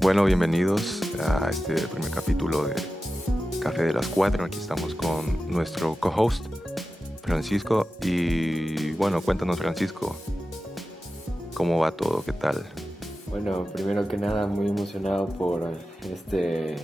Bueno, bienvenidos a este primer capítulo de Café de las Cuatro. Aquí estamos con nuestro co-host, Francisco. Y bueno, cuéntanos, Francisco, ¿cómo va todo? ¿Qué tal? Bueno, primero que nada, muy emocionado por este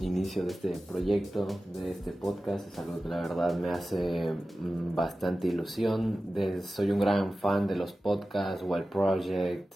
inicio de este proyecto, de este podcast. Es algo que la verdad me hace mm, bastante ilusión. soy un gran fan de los podcasts, Wild Project,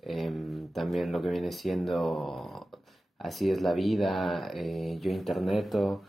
em, también lo que viene siendo Así es la vida, eh, Yo Interneto.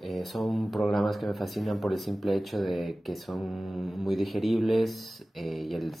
Eh, son programas que me fascinan por el simple hecho de que son muy digeribles eh, y el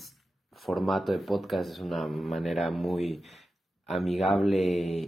formato de podcast es una manera muy amigable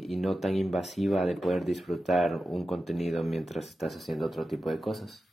y no tan invasiva de poder disfrutar un contenido mientras estás haciendo otro tipo de cosas.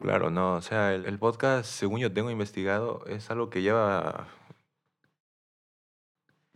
Claro, no, o sea, el, podcast, según yo tengo investigado, es algo que lleva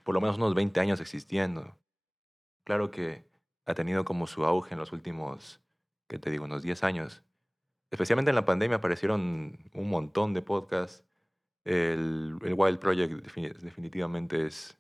por lo menos unos 20 años existiendo. Claro que ha tenido como su auge en los últimos, ¿qué te digo?, unos 10 años. Especialmente en la pandemia aparecieron un montón de podcasts el, Wild Project definitivamente es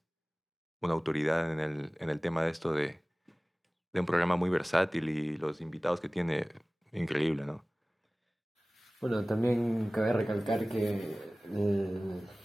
una autoridad en el, en el tema de esto de, de, un programa muy versátil y los invitados que tiene, increíble, ¿no? Bueno, también cabe recalcar que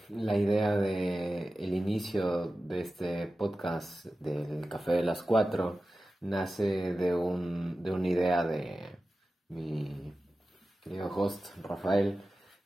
la idea de el inicio de este podcast del Café de las Cuatro nace de, un, de una idea de mi querido host Rafael,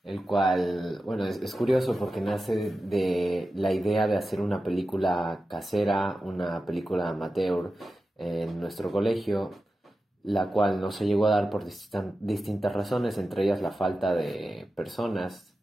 el cual, bueno, es, curioso porque nace de la idea de hacer una película casera, una película amateur en nuestro colegio, la cual no se llegó a dar por distintas razones, entre ellas la falta de personas.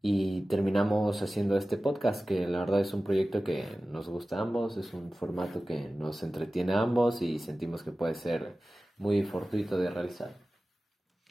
Y terminamos haciendo este podcast, que la verdad es un proyecto que nos gusta a ambos, es un formato que nos entretiene a ambos y sentimos que puede ser muy fortuito de realizar.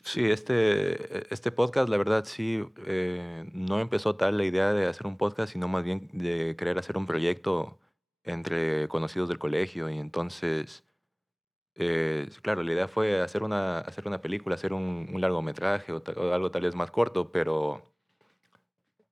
Sí, este, este podcast, la verdad, sí, eh, no empezó tal la idea de hacer un podcast, sino más bien de querer hacer un proyecto entre conocidos del colegio. Y entonces, eh, claro, la idea fue hacer una, hacer una película, hacer un, un largometraje o, algo tal vez más corto, pero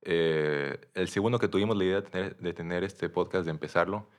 eh, el segundo que tuvimos la idea de tener, de tener este podcast, de empezarlo,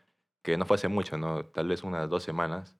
que no fue hace mucho, ¿no? tal vez unas dos semanas,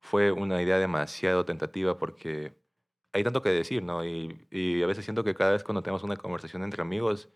fue una idea demasiado tentativa porque hay tanto que decir, ¿no? Y, y, a veces siento que cada vez cuando tenemos una conversación entre amigos,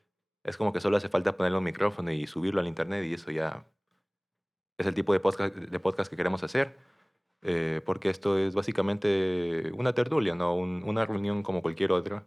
es como que solo hace falta ponerle un micrófono y subirlo al internet y eso ya es el tipo de podcast, de podcast que queremos hacer. Eh, porque esto es básicamente una tertulia, ¿no? una reunión como cualquier otra,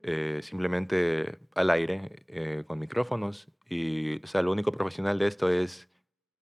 eh, simplemente al aire, eh, con micrófonos. Y, o sea, lo único profesional de esto es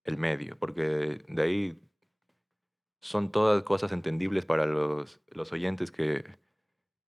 el medio, porque de ahí son todas cosas entendibles para los, los oyentes que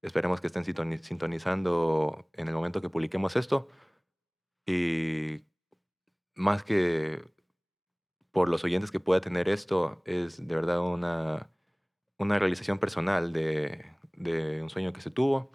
esperemos que estén sintonizando en el momento que publiquemos esto. Y más que por los oyentes que pueda tener esto, es de verdad una, una realización personal de, de un sueño que se tuvo.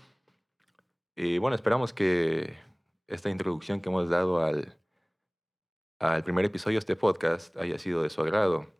Y bueno, esperamos que esta introducción que hemos dado al, al primer episodio de este podcast haya sido de su agrado.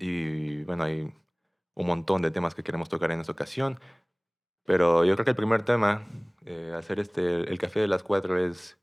Y bueno, hay un montón de temas que queremos tocar en esta ocasión. Pero yo creo que el primer tema, eh, hacer este, el café de las cuatro es,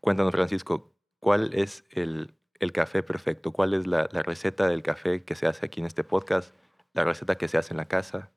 cuéntanos Francisco, ¿cuál es el, el café perfecto? ¿Cuál es la, la, receta del café que se hace aquí en este podcast? ¿La receta que se hace en la casa?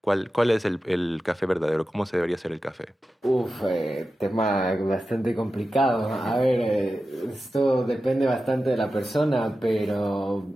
¿Cuál, cuál es el, el café verdadero? ¿Cómo se debería hacer el café? Uf, eh, tema bastante complicado. A ver, eh, esto depende bastante de la persona, pero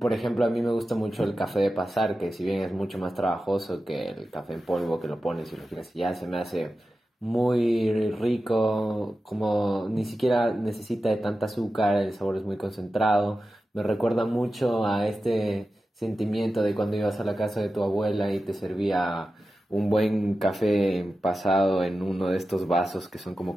por ejemplo, a mí me gusta mucho el café de pasar, que si bien es mucho más trabajoso que el café en polvo que lo pones y lo quieres ya, se me hace muy rico, como ni siquiera necesita de tanta azúcar, el sabor es muy concentrado. Me recuerda mucho a este sentimiento de cuando ibas a la casa de tu abuela y te servía un buen café pasado en uno de estos vasos que son como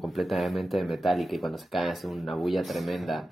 completamente de metal y que cuando se caen hace una bulla tremenda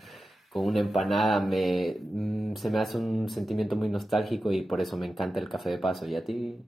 con una empanada me, mm, se me hace un sentimiento muy nostálgico y por eso me encanta el café de paso. ¿Y a ti?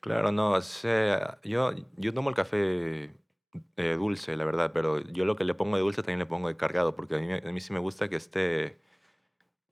Claro, no, o sea, yo, yo tomo el café eh, dulce, la verdad, pero yo lo que le pongo de dulce también le pongo de cargado, porque a mí, a mí sí me gusta que esté...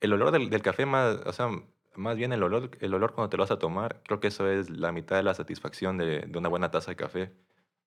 El olor del, del café más, o sea, más bien el olor, el olor cuando te lo vas a tomar, creo que eso es la mitad de la satisfacción de, de una buena taza de café,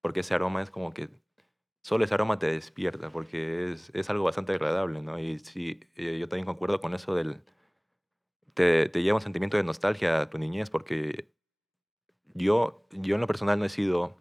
porque ese aroma es como que solo ese aroma te despierta, porque es, es algo bastante agradable, ¿no? Y sí, eh, yo también concuerdo con eso del... Te, te lleva un sentimiento de nostalgia a tu niñez, porque yo, yo en lo personal no he sido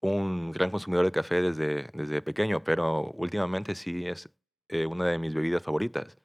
un gran consumidor de café desde, desde pequeño, pero últimamente sí es eh, una de mis bebidas favoritas,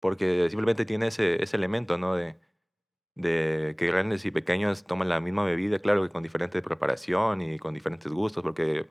porque simplemente tiene ese, ese elemento, ¿no? De, de que grandes y pequeños toman la misma bebida, claro que con diferente preparación y con diferentes gustos, porque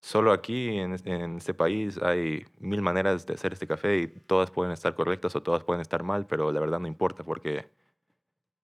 solo aquí en, es- en este país hay mil maneras de hacer este café y todas pueden estar correctas o todas pueden estar mal, pero la verdad no importa, porque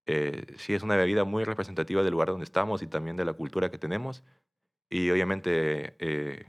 eh, sí es una bebida muy representativa del lugar donde estamos y también de la cultura que tenemos. Y obviamente, eh,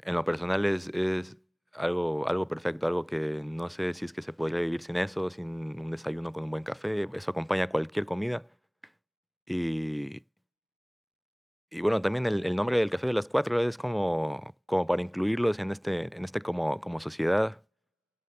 en lo personal es, es algo, algo perfecto, algo que no sé si es que se podría vivir sin eso, sin un desayuno con un buen café. Eso acompaña cualquier comida. Y, y bueno, también el, el nombre del Café de las Cuatro es como, como para incluirlos en este, en este como, como sociedad,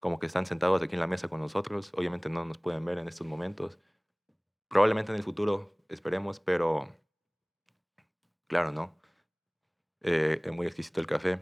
como que están sentados aquí en la mesa con nosotros. Obviamente no nos pueden ver en estos momentos. Probablemente en el futuro, esperemos, pero claro, ¿no? Eh, es muy exquisito el café.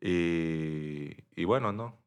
Y, y bueno, ¿no?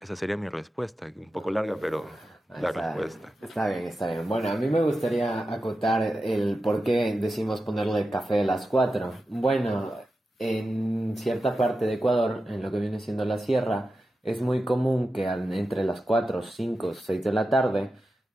Esa sería mi respuesta, un poco larga, pero Ah, la Está, respuesta. está bien, está bien. Bueno, a mí me gustaría acotar el por qué decimos ponerle café a las 4. Bueno, en cierta parte de Ecuador, en lo que viene siendo la sierra, es muy común que entre las 4, 5, 6 de la tarde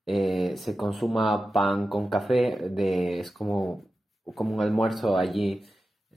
eh, se consuma pan con café, de, es como, como un almuerzo allí.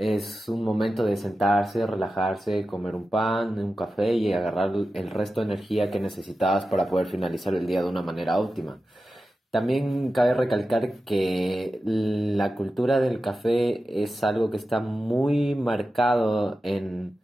Es un momento de sentarse, relajarse, comer un pan, un café y agarrar el resto de energía que necesitabas para poder finalizar el día de una manera óptima. También cabe recalcar que la cultura del café es algo que está muy marcado en,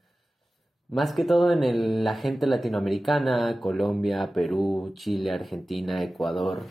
más que todo en la gente latinoamericana, Colombia, Perú, Chile, Argentina, Ecuador.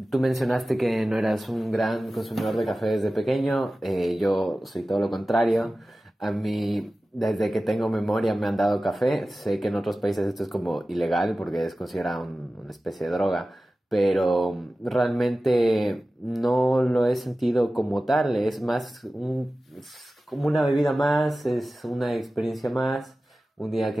Tú mencionaste que no eras un gran consumidor de café desde pequeño, eh, yo soy todo lo contrario. A mí, desde que tengo memoria, me han dado café. Sé que en otros países esto es como ilegal porque es considerado un- una especie de droga, pero realmente no lo he sentido como tal. Es más un- es como una bebida más, es una experiencia más. Un día que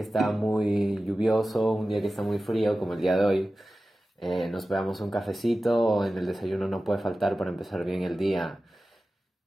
está muy lluvioso, un día que está muy frío, como el día de hoy eh, nos veamos un cafecito, en el desayuno no puede faltar para empezar bien el día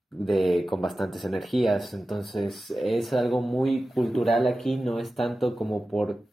de, con bastantes energías. Entonces es algo muy cultural aquí, no es tanto como por...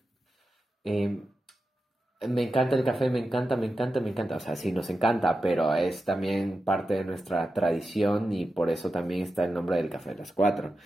eh, me encanta el café, me encanta, me encanta, me encanta. O sea, sí nos encanta, pero es también parte de nuestra tradición y por eso también está el nombre del café las cuatro,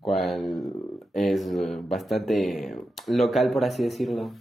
cual es bastante local, por así decirlo.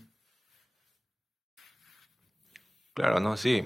Claro, no, sí,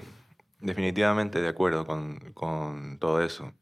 definitivamente de acuerdo con, con todo eso.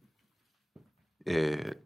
Eh,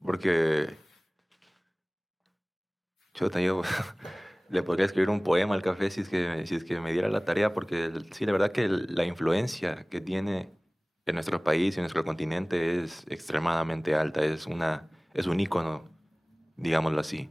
porque yo yo le podría escribir un poema al café si es que, si es que me diera la tarea, porque sí, la verdad que la influencia que tiene en nuestro país y en nuestro continente es extremadamente alta, es, una, es un ícono, digámoslo así.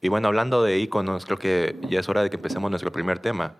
Y bueno, hablando de íconos, creo que ya es hora de que empecemos nuestro primer tema,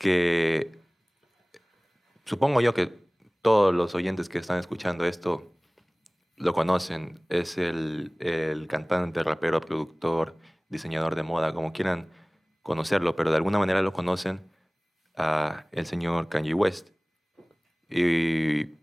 que supongo yo que todos los oyentes que están escuchando esto lo conocen. Es el, el cantante, rapero, productor, diseñador de moda, como quieran conocerlo, pero de alguna manera lo conocen a el señor Kanye West. Y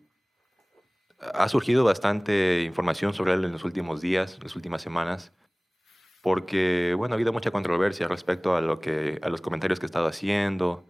ha surgido bastante información sobre él en los últimos días, las últimas semanas, porque bueno, ha habido mucha controversia respecto a, lo que, a los comentarios que ha estado haciendo,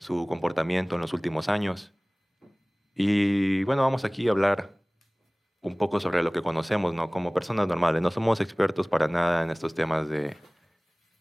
su comportamiento en los últimos años. Y bueno, vamos aquí a hablar un poco sobre lo que conocemos, ¿no? Como personas normales. No somos expertos para nada en estos temas de,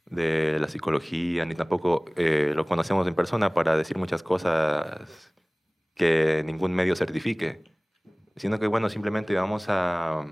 de la psicología, ni tampoco eh, lo conocemos en persona para decir muchas cosas que ningún medio certifique. Sino que, bueno, simplemente vamos a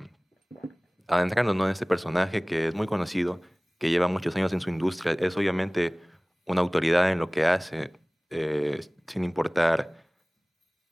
adentrarnos ¿no? en este personaje que es muy conocido, que lleva muchos años en su industria. Es obviamente una autoridad en lo que hace, eh, sin importar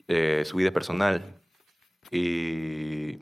eh, su vida personal. Y,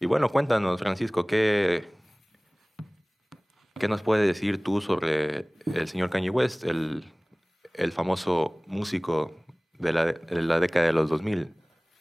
y bueno, cuéntanos, Francisco, ¿qué, ¿qué nos puedes decir tú sobre el señor Kanye West, el, el famoso músico de la, de la década de los 2000?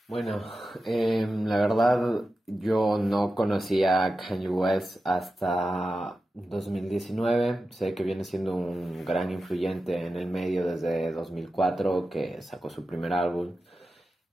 Bueno, em, la verdad yo no conocía a Kanye West hasta 2019. Sé que viene siendo un gran influyente en el medio desde 2004 que sacó su primer álbum.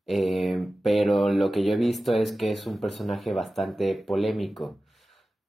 Em, pero lo que yo he visto es que es un personaje bastante polémico.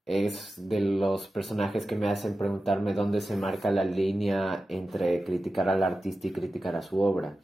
Es de los personajes que me hacen preguntarme dónde se marca la línea entre criticar al artista y criticar a su obra.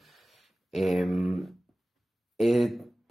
Eh,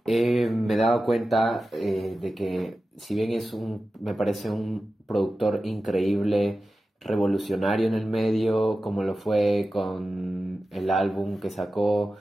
eh, me he dado cuenta eh, de que si bien es un, me parece un productor increíble, revolucionario en el medio, como lo fue con el álbum que sacó,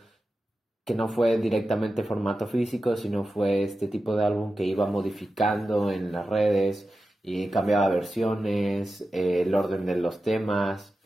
que no fue directamente formato físico, sino fue este tipo de álbum que iba modificando en las redes y cambiaba versiones, el orden de los temas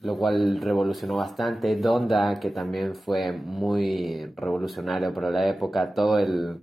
lo cual revolucionó bastante. Donda, que también fue muy revolucionario para la época, todo el,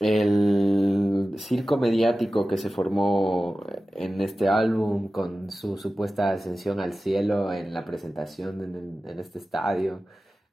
el circo mediático que se formó en este álbum con su supuesta ascensión al cielo en la presentación en, este estadio,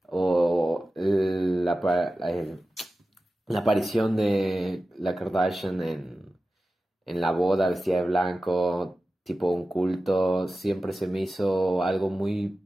o la, la aparición de la Kardashian en, en la boda vestida de blanco, tipo un culto, siempre se me hizo algo muy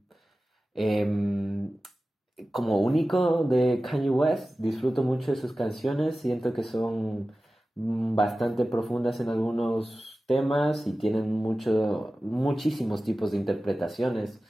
em, como único de Kanye West. Disfruto mucho de sus canciones, siento que son mm, bastante profundas en algunos temas y tienen mucho, muchísimos tipos de interpretaciones.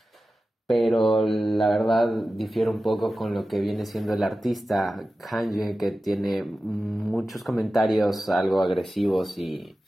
Pero la verdad difiere un poco con lo que viene siendo el artista Kanye, que tiene muchos comentarios algo agresivos y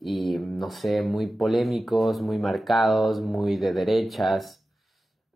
y no sé, muy polémicos, muy marcados, muy de derechas,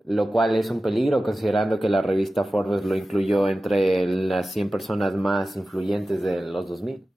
lo cual es un peligro considerando que la revista Forbes lo incluyó entre las 100 personas más influyentes de los 2000.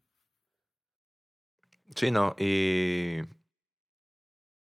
Sí, no, y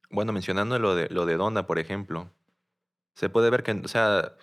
bueno, mencionando lo de, lo de Donda, por ejemplo, se puede ver que, o sea,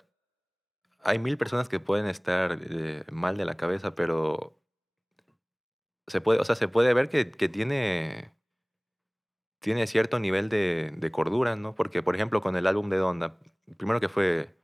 hay mil personas que pueden estar eh, mal de la cabeza, pero se puede, o sea, se puede ver que, que tiene, tiene cierto nivel de, de, cordura, ¿no? Porque, por ejemplo, con el álbum de Donda, primero que fue,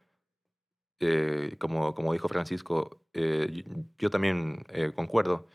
eh, como, como dijo Francisco, eh, yo, también eh, concuerdo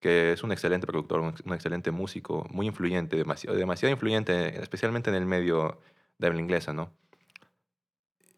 que es un excelente productor, un, excelente músico, muy influyente, demasiado, demasiado influyente, especialmente en el medio de habla inglesa, ¿no?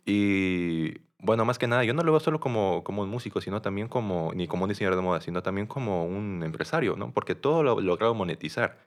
Y bueno, más que nada, yo no lo veo solo como, como un músico, sino también como, ni como un diseñador de moda, sino también como un empresario, ¿no? Porque todo lo ha logrado monetizar.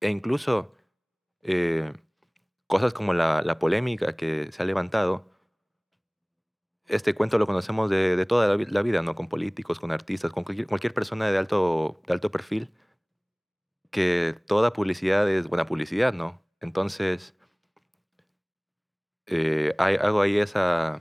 E incluso cosas como la, polémica que se ha levantado, este cuento lo conocemos de, toda la, vida, ¿no? Con políticos, con artistas, con cualquier, persona de alto, de alto perfil, que toda publicidad es buena publicidad, ¿no? Entonces, eh, hay, hago ahí esa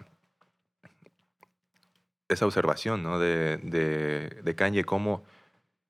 esa observación ¿no? de, de, Kanye, cómo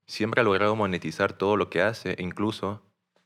siempre ha logrado monetizar todo lo que hace, incluso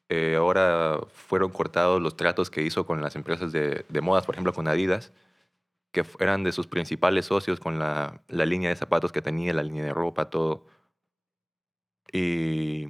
eh, ahora fueron cortados los tratos que hizo con las empresas de, de, modas, por ejemplo con Adidas, que eran de sus principales socios con la, la, línea de zapatos que tenía, la línea de ropa, todo. Y,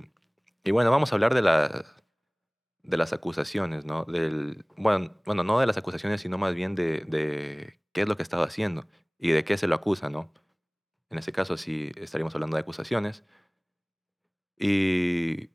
y bueno, vamos a hablar de, la, de las acusaciones, ¿no? Del, bueno, bueno, no de las acusaciones, sino más bien de, de qué es lo que estaba haciendo y de qué se lo acusa, ¿no? En ese caso sí estaríamos hablando de acusaciones. Y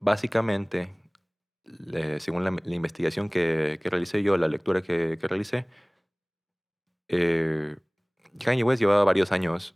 básicamente, según la, investigación que, que, realicé yo, la lectura que, que realicé, eh, Kanye West llevaba varios años,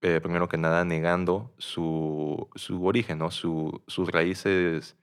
eh, primero que nada, negando su, su origen, ¿no? su, sus raíces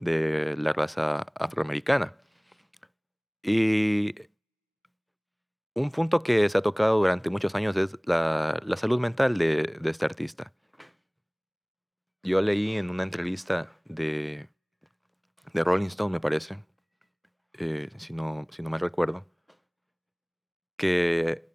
de la raza afroamericana. Y un punto que se ha tocado durante muchos años es la, la salud mental de, de, este artista. Yo leí en una entrevista de, de Rolling Stone, me parece, eh, si, no, si no me recuerdo, que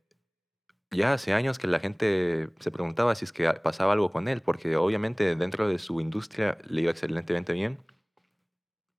ya hace años que la gente se preguntaba si es que pasaba algo con él, porque obviamente dentro de su industria le iba excelentemente bien,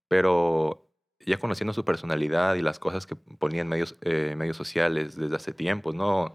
pero ya conociendo su personalidad y las cosas que ponía en medios, eh, medios sociales desde hace tiempo, ¿no?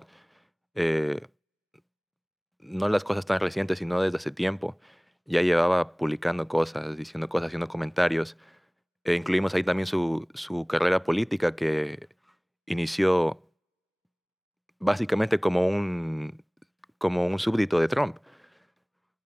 Eh, no las cosas tan recientes, sino desde hace tiempo. Ya llevaba publicando cosas, diciendo cosas, haciendo comentarios. E incluimos ahí también su, su carrera política que inició básicamente como un, como un súbdito de Trump.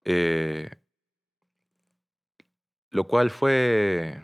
Eh, lo cual fue...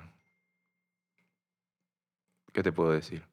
¿Qué te puedo decir?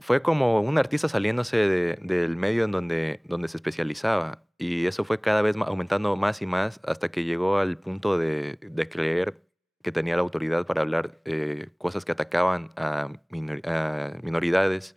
Fue como un artista saliéndose del medio en donde, donde se especializaba. Y eso fue cada vez aumentando más y más hasta que llegó al punto de, de creer que tenía la autoridad para hablar eh, cosas que atacaban a, minoridades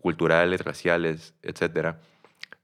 culturales, raciales, etc.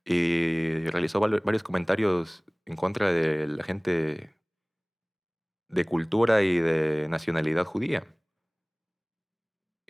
Y realizó varios comentarios en contra de la gente de cultura y de nacionalidad judía.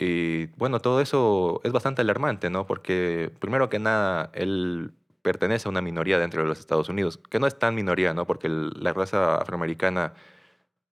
Y bueno, todo eso es bastante alarmante, ¿no? Porque primero que nada, él pertenece a una minoría dentro de los Estados Unidos, que no es tan minoría, ¿no? Porque la raza afroamericana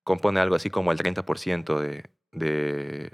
compone algo así como el 30% de, de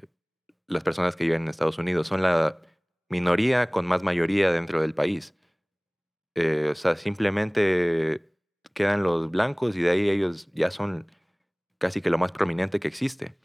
las personas que viven en Estados Unidos. Son la minoría con más mayoría dentro del país. Eh, o sea, simplemente quedan los blancos y de ahí ellos ya son casi que lo más prominente que existe.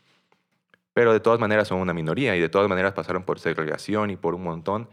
Pero de todas maneras son una minoría y de todas maneras pasaron por segregación y por un montón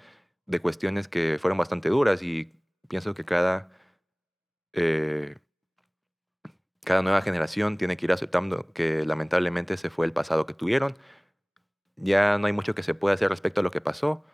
de cuestiones que fueron bastante duras y pienso que cada, eh, cada nueva generación tiene que ir aceptando que lamentablemente ese fue el pasado que tuvieron. Ya no hay mucho que se pueda hacer respecto a lo que pasó.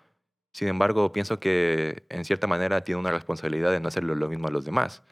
Sin embargo, pienso que en cierta manera tiene una responsabilidad de no hacerlo lo mismo a los demás.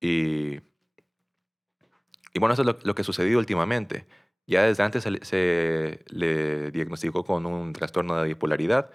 Y, y bueno, eso es lo, que sucedió últimamente. Ya desde antes se, le diagnosticó con un trastorno de bipolaridad,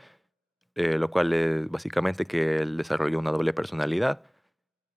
eh, lo cual básicamente que él desarrolló una doble personalidad.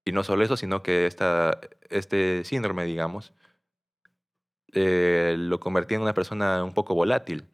Y no solo eso, sino que esta, este síndrome, digamos, eh, lo convertía en una persona un poco volátil.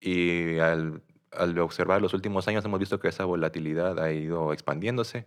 Y al al observar los últimos años hemos visto que esa volatilidad ha ido expandiéndose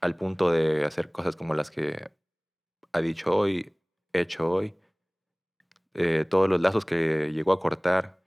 al punto de hacer cosas como las que ha dicho hoy, hecho hoy. Eh, todos los lazos que llegó a cortar,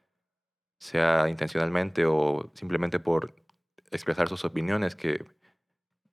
sea intencionalmente o simplemente por expresar sus opiniones, que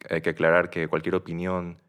hay que aclarar que cualquier opinión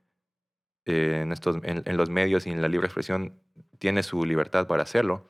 eh, en, estos, en los medios y en la libre expresión tiene su libertad para hacerlo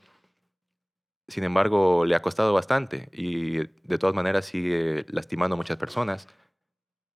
sin embargo, le ha costado bastante y de todas maneras sigue lastimando a muchas personas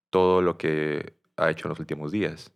todo lo que ha hecho en los últimos días.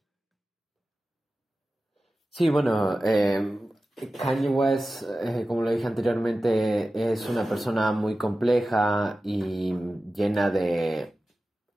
Sí, bueno, eh, Kanye West, eh, como lo dije anteriormente, es una persona muy compleja y llena de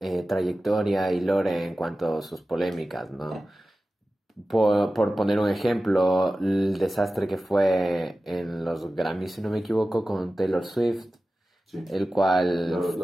eh, trayectoria y lore en cuanto a sus polémicas, ¿no? Por, poner un ejemplo, el desastre que fue en los Grammys, si no me equivoco, con Taylor Swift, el cual... Los,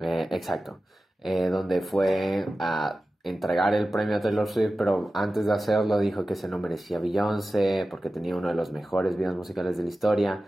eh, exacto. Donde fue a entregar el premio a Taylor Swift, pero antes de hacerlo dijo que se lo merecía Beyoncé, porque tenía uno de los mejores videos musicales de la historia.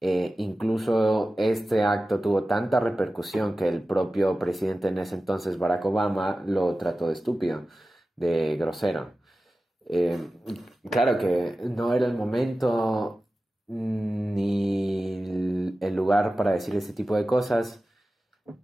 Eh, incluso este acto tuvo tanta repercusión que el propio presidente en ese entonces, Barack Obama, lo trató de estúpido, de grosero. Eh, claro que no era el momento ni el lugar para decir ese tipo de cosas,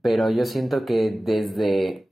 pero yo siento que desde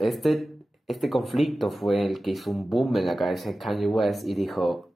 este, este conflicto fue el que hizo un boom en la cabeza de Kanye West y dijo,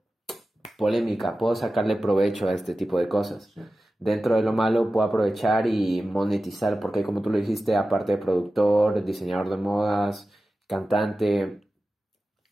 polémica, puedo sacarle provecho a este tipo de cosas. Dentro de lo malo puedo aprovechar y monetizar, porque como tú lo dijiste, aparte de productor, diseñador de modas, cantante,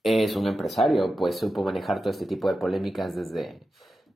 es un empresario, pues supo manejar todo este tipo de polémicas desde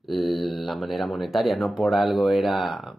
la manera monetaria. No por algo era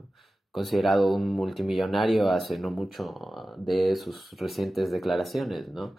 considerado un multimillonario hace no mucho de sus recientes declaraciones, ¿no?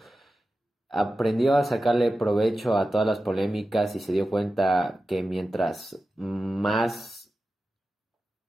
Aprendió a sacarle provecho a todas las polémicas y se dio cuenta que mientras más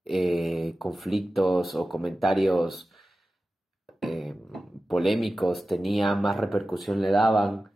eh, conflictos o comentarios eh, polémicos tenía, más repercusión le daban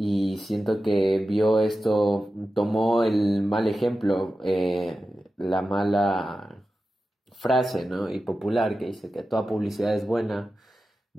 y siento que vio esto, tomó el mal ejemplo, eh, la mala frase ¿no? y popular que dice que toda publicidad es buena.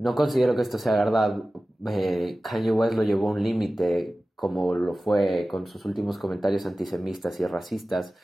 No considero que esto sea verdad. Eh, Kanye West lo llevó a un límite, como lo fue con sus últimos comentarios antisemitas y racistas,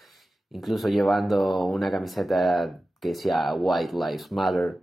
incluso llevando una camiseta que decía White Lives Matter.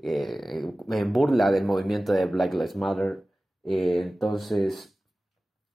eh, en burla del movimiento de Black Lives Matter. Eh, entonces,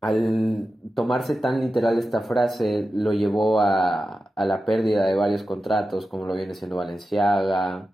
al tomarse tan literal esta frase, lo llevó a, a la pérdida de varios contratos, como lo viene siendo Valenciaga,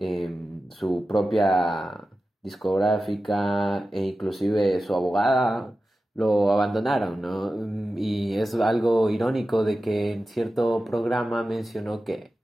em, su propia discográfica e inclusive su abogada lo abandonaron, ¿no? Y es algo irónico de que en cierto programa mencionó que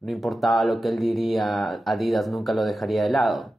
no importaba lo que él diría, Adidas nunca lo dejaría de lado.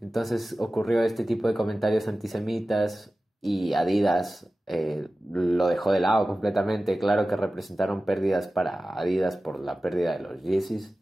Entonces ocurrió este tipo de comentarios antisemitas y Adidas eh, lo dejó de lado completamente. Claro que representaron pérdidas para Adidas por la pérdida de los Yeezys.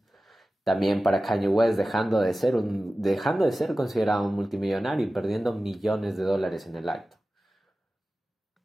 También para Kanye West dejando de ser un, dejando de ser considerado un multimillonario y perdiendo millones de dólares en el acto.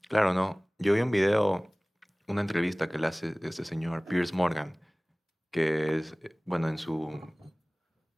Claro, no. Yo vi un video, una entrevista que le hace este señor Piers Morgan, que es, eh, bueno, en su,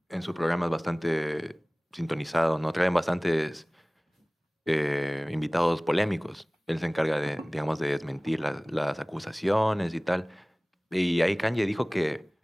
en su programa es bastante sintonizado, ¿no? Traen bastantes eh, invitados polémicos. Él se encarga de, digamos, de desmentir las, las acusaciones y tal. Y ahí Kanye dijo que,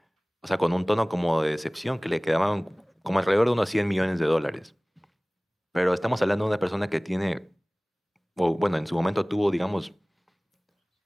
o sea, con un tono como de decepción, que le quedaban como alrededor de unos 100 millones de dólares. Pero estamos hablando de una persona que tiene o bueno, en su momento tuvo, digamos,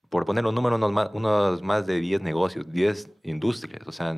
por poner un número, unos más, unos más de 10 negocios, 10 industrias. O sea,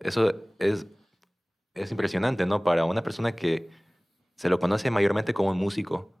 eso es, es impresionante, ¿no? Para una persona que se lo conoce mayormente como un músico,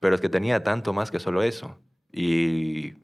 pero es que tenía tanto más que solo eso. Y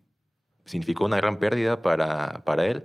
significó una gran pérdida para, para él.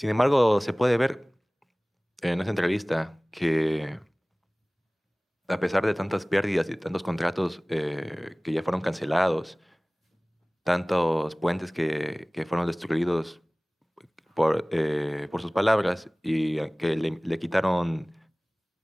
Sin embargo, se puede ver en esa entrevista que a pesar de tantas pérdidas y tantos contratos eh, que ya fueron cancelados, tantos puentes que, que fueron destruidos por, eh, por, sus palabras y que le, quitaron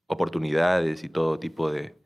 oportunidades y todo tipo de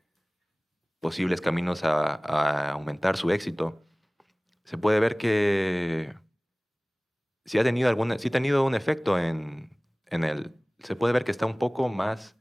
posibles caminos a, aumentar su éxito, se puede ver que sí ha tenido, ha tenido un efecto en, en él. Se puede ver que está un poco más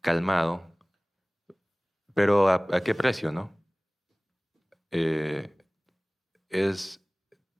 calmado pero ¿a, qué precio, no? Eh, es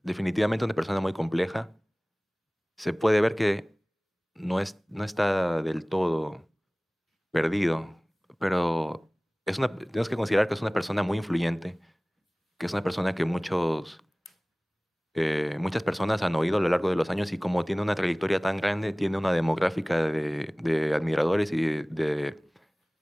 definitivamente una persona muy compleja. Se puede ver que no, es, no está del todo perdido, pero es una, tenemos que considerar que es una persona muy influyente, que es una persona que muchos, eh, muchas personas han oído a lo largo de los años y como tiene una trayectoria tan grande, tiene una demográfica de, admiradores y de,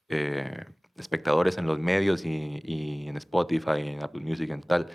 eh, espectadores en los medios y, en Spotify, en Apple Music, en tal,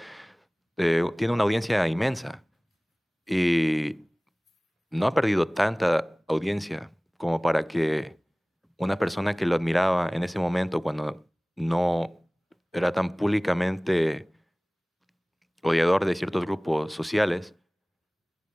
eh, tiene una audiencia inmensa. Y no ha perdido tanta audiencia como para que una persona que lo admiraba en ese momento, cuando no era tan públicamente odiador de ciertos grupos sociales,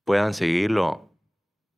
puedan seguirlo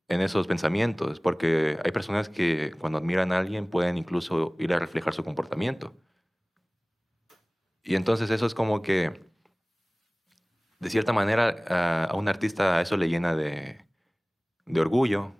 en esos pensamientos, porque hay personas que cuando admiran a alguien pueden incluso ir a reflejar su comportamiento. Y entonces eso es como que, de cierta manera, a, un artista eso le llena de, orgullo,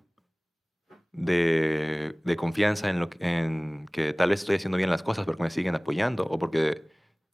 de, de, confianza en, lo, en que tal vez estoy haciendo bien las cosas porque me siguen apoyando, o porque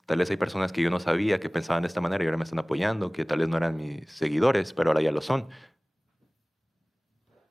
tal vez hay personas que yo no sabía que pensaban de esta manera y ahora me están apoyando, que tal vez no eran mis seguidores, pero ahora ya lo son.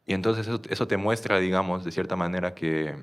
Y entonces eso, te muestra, digamos, de cierta manera que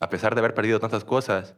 a pesar de haber perdido tantas cosas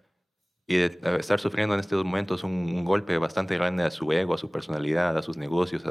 y de estar sufriendo en estos momentos un, golpe bastante grande a su ego, a su personalidad, a sus negocios,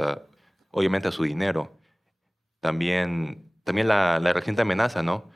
obviamente a su dinero, también, también la, la reciente amenaza, ¿no?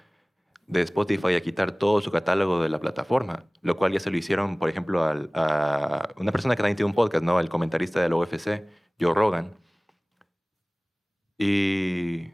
De Spotify a quitar todo su catálogo de la plataforma, lo cual ya se lo hicieron, por ejemplo, a una persona que también tiene un podcast, ¿no? El comentarista del UFC, Joe Rogan, y,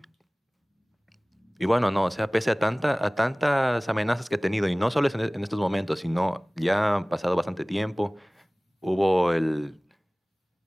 y bueno, no, o sea, pese a, tanta, a tantas amenazas que ha tenido, y no solo en, en estos momentos, sino ya han pasado bastante tiempo, hubo el,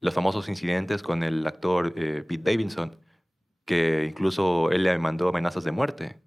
los famosos incidentes con el actor eh, Pete Davidson, que incluso él le mandó amenazas de muerte.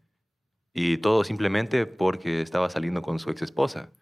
Y todo simplemente porque estaba saliendo con su ex esposa.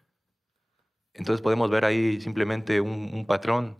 Entonces podemos ver ahí simplemente un, patrón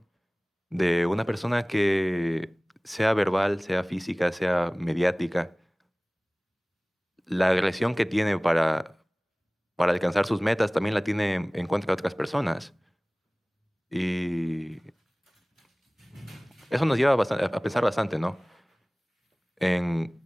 de una persona que sea verbal, sea física, sea mediática, la agresión que tiene para, para alcanzar sus metas también la tiene en contra de otras personas. Y eso nos lleva a pensar bastante, ¿no? En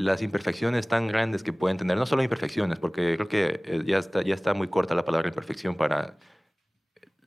las imperfecciones tan grandes que pueden tener, no solo imperfecciones, porque creo que eh, ya está, ya está muy corta la palabra imperfección para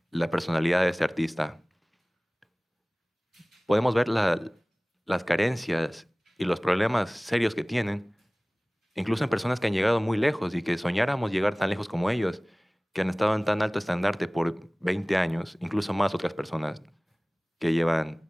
la personalidad de este artista. Podemos ver las carencias y los problemas serios que tienen, incluso en personas que han llegado muy lejos y que soñáramos llegar tan lejos como ellos, que han estado en tan alto estandarte por 20 años, incluso más otras personas que llevan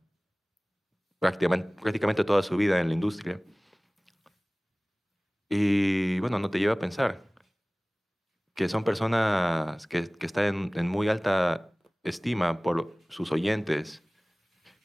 prácticamente, prácticamente toda su vida en la industria. Y bueno, no te lleva a pensar que son personas que, que están en, muy alta estima por sus oyentes,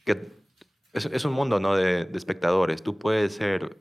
que es, es un mundo ¿no? de, espectadores. Tú puedes ser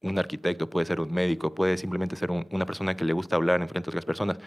un arquitecto, puedes ser un médico, puedes simplemente ser una persona que le gusta hablar en frente de otras personas.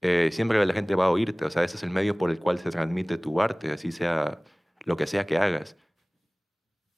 Eh, siempre la gente va a oírte, o sea, ese es el medio por el cual se transmite tu arte, así sea lo que sea que hagas.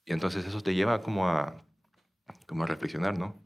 Y entonces eso te lleva como a, como a reflexionar, ¿no?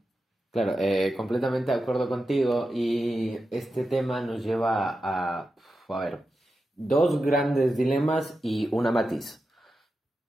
Claro, eh, completamente de acuerdo contigo y este tema nos lleva a, a ver, dos grandes dilemas y una matiz.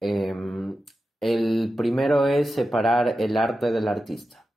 Em, el primero es separar el arte del artista.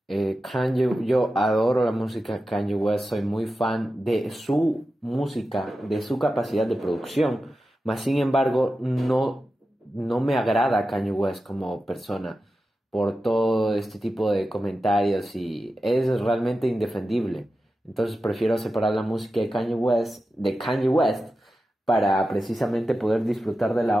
Eh, Kanye, yo adoro la música de Kanye West, soy muy fan de su música, de su capacidad de producción, mas sin embargo no, no me agrada Kanye West como persona por todo este tipo de comentarios y es realmente indefendible. Entonces prefiero separar la música de Kanye West de Kanye West para precisamente poder disfrutar de la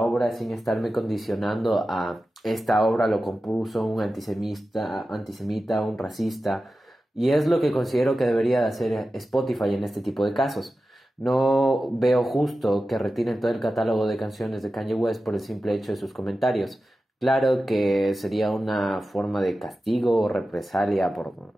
obra sin estarme condicionando a esta obra lo compuso un antisemita, antisemita, un racista. Y es lo que considero que debería hacer Spotify en este tipo de casos. No veo justo que retiren todo el catálogo de canciones de Kanye West por el simple hecho de sus comentarios. Claro que sería una forma de castigo o represalia por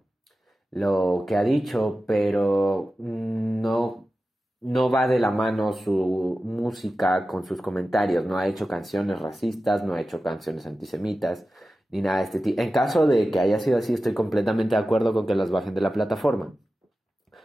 lo que ha dicho, pero no, no va de la mano su música con sus comentarios. No ha hecho canciones racistas, no ha hecho canciones antisemitas, ni nada de este tipo. En caso de que haya sido así, estoy completamente de acuerdo con que las bajen de la plataforma.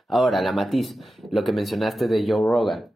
Ahora, la matiz, lo que mencionaste de Joe Rogan.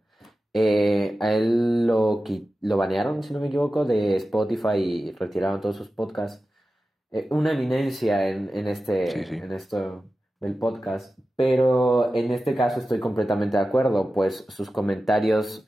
Eh, a él lo, lo banearon, si no me equivoco, de Spotify y retiraron todos sus podcasts. Eh, una eminencia en, en este, en esto del podcast, pero en este caso estoy completamente de acuerdo, pues sus comentarios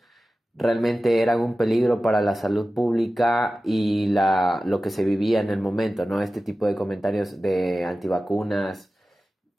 realmente eran un peligro para la salud pública y la, lo que se vivía en el momento, ¿no? Este tipo de comentarios de antivacunas,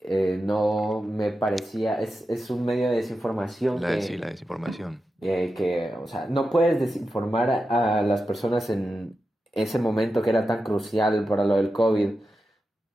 eh, no me parecía, es, es, un medio de desinformación. La, sí, la desinformación. Eh, que, o sea, no puedes desinformar a, las personas en ese momento que era tan crucial para lo del COVID,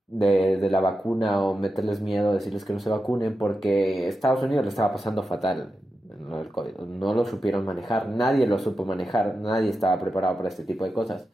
de, de, la vacuna o meterles miedo, decirles que no se vacunen, porque Estados Unidos le estaba pasando fatal en lo del COVID. No lo supieron manejar, nadie lo supo manejar, nadie estaba preparado para este tipo de cosas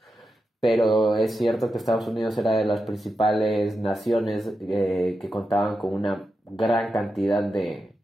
pero es cierto que Estados Unidos era de las principales naciones eh, que contaban con una gran cantidad de,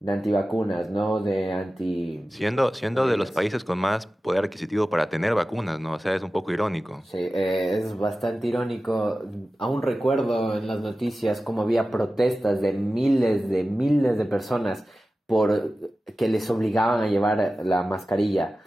de antivacunas, ¿no? De anti... Siendo, siendo de los países con más poder adquisitivo para tener vacunas, ¿no? O sea, es un poco irónico. Sí, eh, es bastante irónico. Aún recuerdo en las noticias cómo había protestas de miles de miles de personas por que les obligaban a llevar la mascarilla.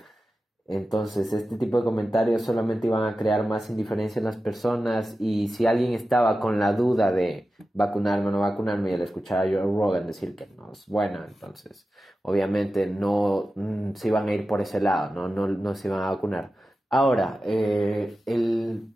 Entonces, este tipo de comentarios solamente iban a crear más indiferencia en las personas y si alguien estaba con la duda de vacunarme o no vacunarme y al escuchar a Joe Rogan decir que no es buena, entonces obviamente no mm, se iban a ir por ese lado, no, no, no se iban a vacunar. Ahora, eh, el,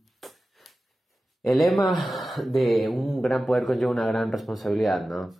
el lema de un gran poder conlleva una gran responsabilidad, ¿no?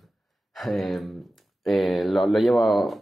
Em, eh, lo, lo, llevo,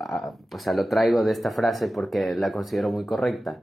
o sea, lo traigo de esta frase porque la considero muy correcta.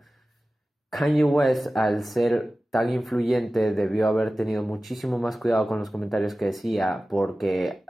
Kanye West, al ser tan influyente, debió haber tenido muchísimo más cuidado con los comentarios que decía, porque,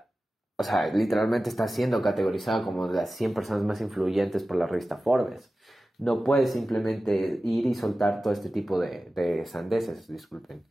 o sea, literalmente está siendo categorizado como de las 100 personas más influyentes por la revista Forbes. No puedes simplemente ir y soltar todo este tipo de, de sandeces, disculpen.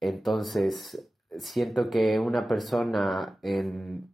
Entonces, siento que una persona en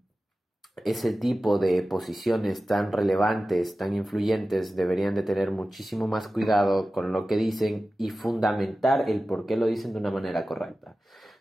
ese tipo de posiciones tan relevantes, tan influyentes, deberían de tener muchísimo más cuidado con lo que dicen y fundamentar el por qué lo dicen de una manera correcta.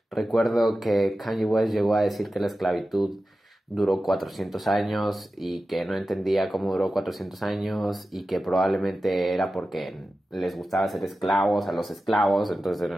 Recuerdo que Kanye West llegó a decir que la esclavitud duró 400 años y que no entendía cómo duró 400 años y que probablemente era porque les gustaba ser esclavos a los esclavos, entonces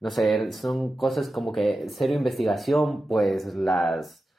no sé, son cosas como que cero investigación, pues las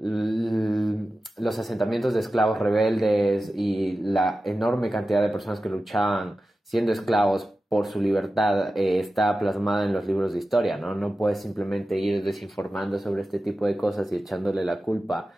los asentamientos de esclavos rebeldes y la enorme cantidad de personas que luchaban siendo esclavos por su libertad eh, está plasmada en los libros de historia, ¿no? No puedes simplemente ir desinformando sobre este tipo de cosas y echándole la culpa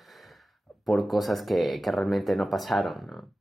por cosas que, que realmente no pasaron, ¿no?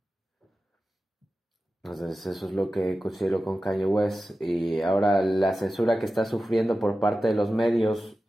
Entonces eso es lo que considero con Kanye West. Y ahora la censura que está sufriendo por parte de los medios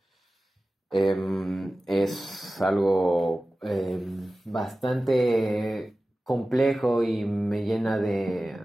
em, es algo em, bastante complejo y me llena de,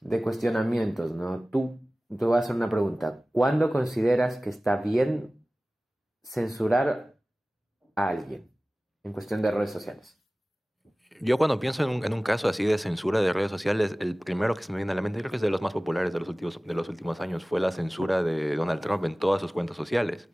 de cuestionamientos, ¿no? Tú te voy a hacer una pregunta. ¿Cuándo consideras que está bien censurar a alguien en cuestión de redes sociales? Yo cuando pienso en un, caso así de censura de redes sociales, el primero que se me viene a la mente, creo que es de los más populares de los últimos, de los últimos años, fue la censura de Donald Trump en todas sus cuentas sociales.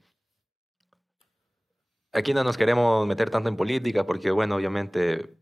Aquí no nos queremos meter tanto en política porque, bueno, obviamente,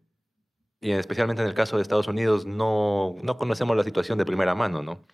y especialmente en el caso de Estados Unidos, no, no conocemos la situación de primera mano, ¿no?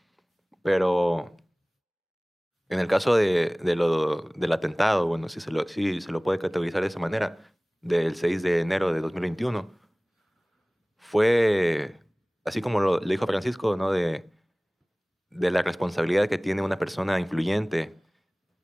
Pero en el caso de, de lo, del atentado, bueno, si se, lo, si se lo puede categorizar de esa manera, del 6 de enero de 2021, fue, así como lo, dijo Francisco, ¿no? de, de la responsabilidad que tiene una persona influyente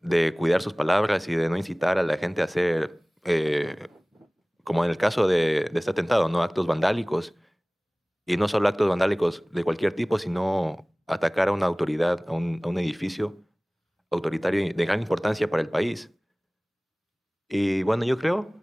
de cuidar sus palabras y de no incitar a la gente a hacer, eh, como en el caso de, de, este atentado, ¿no? actos vandálicos. Y no solo actos vandálicos de cualquier tipo, sino atacar a una autoridad, a un, a un edificio autoritario de gran importancia para el país. Y bueno, yo creo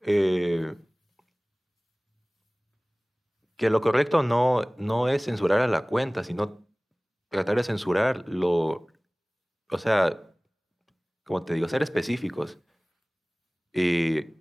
eh, que lo correcto no, no es censurar a la cuenta, sino tratar de censurar lo, o sea, como te digo, ser específicos y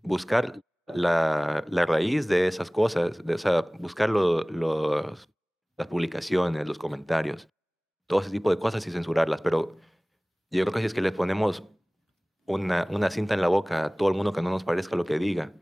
buscar la, la raíz de esas cosas, o sea, buscar los, las publicaciones, los comentarios, todo ese tipo de cosas y censurarlas. Pero yo creo que si es que le ponemos una, una cinta en la boca a todo el mundo que no nos parezca lo que diga,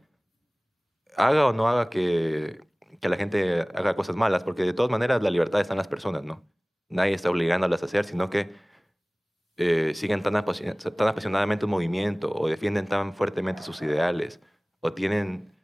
haga o no haga que, que la gente haga cosas malas, porque de todas maneras la libertad está en las personas, ¿no? Nadie está obligándolas a hacer, sino que eh, siguen tan, tan apasionadamente un movimiento o defienden tan fuertemente sus ideales o tienen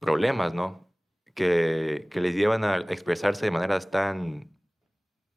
problemas, ¿no? Que, que les llevan a expresarse de maneras tan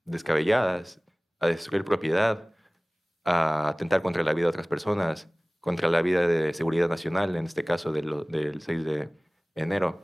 descabelladas, a destruir propiedad, a atentar contra la vida de otras personas, contra la vida de seguridad nacional, en este caso del, del 6 de enero.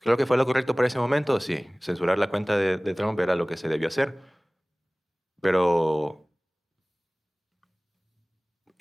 Creo que fue lo correcto para ese momento, sí. Censurar la cuenta de, de Trump era lo que se debió hacer. Pero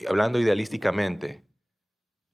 hablando idealísticamente,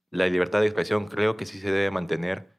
la libertad de expresión creo que sí se debe mantener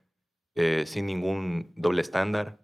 eh, sin ningún doble estándar.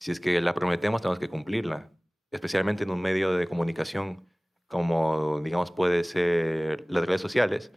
Si es que la prometemos, tenemos que cumplirla, especialmente en un medio de comunicación como digamos puede ser las redes sociales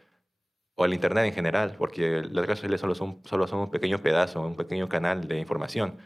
o el Internet en general, porque las redes sociales solo son, solo son un pequeño pedazo, un pequeño canal de información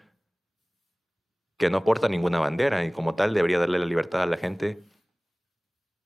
que no porta ninguna bandera y como tal debería darle la libertad a la gente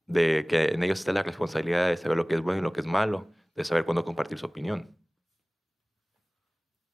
de que en ellos está la responsabilidad de saber lo que es bueno y lo que es malo, de saber cuándo compartir su opinión.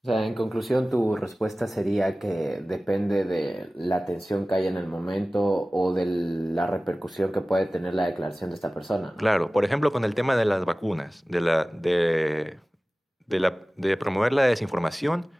O sea, en conclusión, tu respuesta sería que depende de la atención que haya en el momento o de la repercusión que puede tener la declaración de esta persona. Claro, por ejemplo, con el tema de las vacunas, de, la, de, de, la, de promover la desinformación,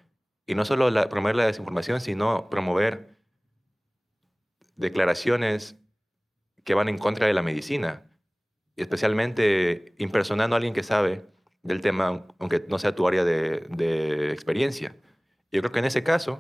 y no solo la, promover la desinformación, sino promover declaraciones que van en contra de la medicina, especialmente impersonando a alguien que sabe del tema, aunque no sea tu área de, experiencia. Yo creo que en ese caso,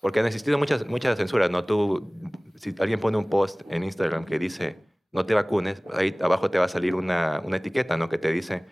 porque han existido muchas, muchas censuras, ¿no? Tú, si alguien pone un post en Instagram que dice, no te vacunes, ahí abajo te va a salir una, una etiqueta, ¿no? Que te dice,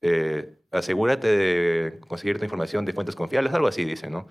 eh, asegúrate de conseguir tu información de fuentes confiables, algo así dice, ¿no?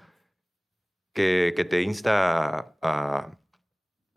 Que, te insta a,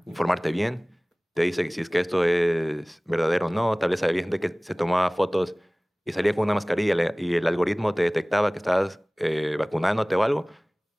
informarte bien, te dice si es que esto es verdadero o no, tal vez había gente que se tomaba fotos y salía con una mascarilla y el algoritmo te detectaba que estabas eh, vacunándote o algo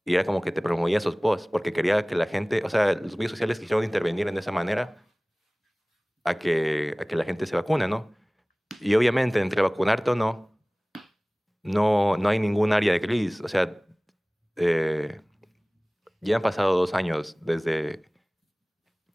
y era como que te promovía esos posts porque quería que la gente, o sea, los medios sociales quisieron intervenir en esa manera a que, a que la gente se vacune, ¿no? Y obviamente entre vacunarte o no, no, no hay ningún área de crisis, o sea, eh, ya han pasado dos años desde,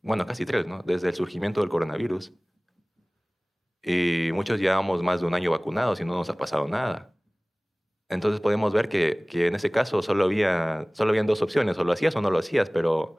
bueno, casi tres, ¿no? Desde el surgimiento del coronavirus. Y muchos llevamos más de un año vacunados y no nos ha pasado nada. Entonces podemos ver que, que en ese caso solo, había, solo habían dos opciones, o lo hacías o no lo hacías, pero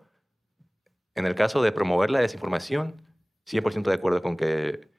en el caso de promover la desinformación, 100% de acuerdo con que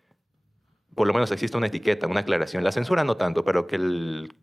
por lo menos existe una etiqueta, una aclaración. La censura no tanto, pero que, el,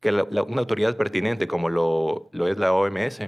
que una autoridad pertinente como lo, lo es la OMS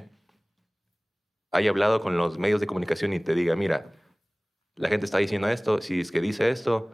haya hablado con los medios de comunicación y te diga, mira, la gente está diciendo esto, si es que dice esto,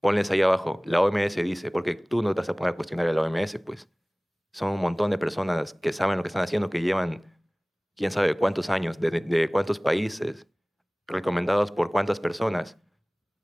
ponles ahí abajo, la OMS dice, porque tú no te vas a poner a cuestionar a la OMS, pues son un montón de personas que saben lo que están haciendo, que llevan quién sabe cuántos años, de, cuántos países, recomendados por cuántas personas,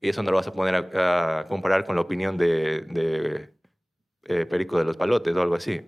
y eso no lo vas a poner a, comparar con la opinión de, eh, Perico de los Palotes o algo así.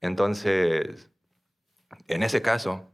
Entonces, en ese caso,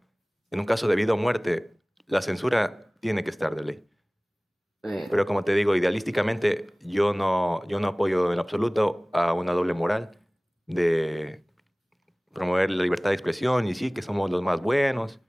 en un caso de vida o muerte, la censura tiene que estar de ley. Eh. Pero como te digo, idealísticamente yo no, yo no apoyo en absoluto a una doble moral de promover la libertad de expresión y sí, que somos los más buenos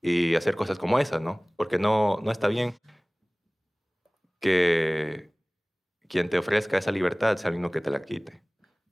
y hacer cosas como esas, ¿no? Porque no, no está bien que quien te ofrezca esa libertad sea alguien que te la quite.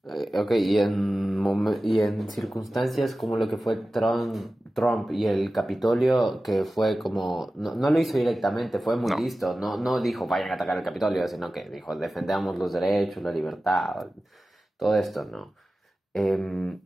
Eh, ok, y en, y en circunstancias como lo que fue Trump, Trump y el Capitolio, que fue como, no, no lo hizo directamente, fue muy listo, no, no dijo vayan a atacar el Capitolio, sino que dijo defendamos los derechos, la libertad, todo esto, ¿no? Em,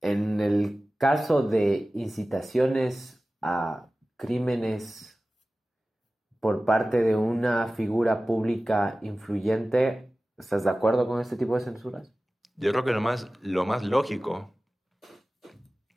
en el caso de incitaciones a crímenes por parte de una figura pública influyente, ¿estás de acuerdo con este tipo de censuras? Yo creo que lo más, lo más lógico,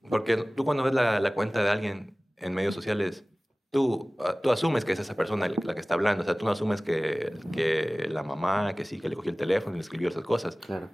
porque tú cuando ves la, la cuenta de alguien en medios sociales, tú, ah, tú asumes que es esa persona la que está hablando, o sea, tú no asumes que, que la mamá, que sí, que le cogió el teléfono y le escribió esas cosas. Claro.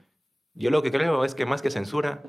Yo lo que creo es que más que censura,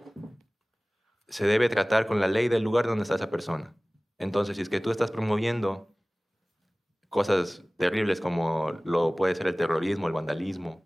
se debe tratar con la ley del lugar donde está esa persona. Entonces, si es que tú estás promoviendo cosas terribles como lo puede ser el terrorismo, el vandalismo,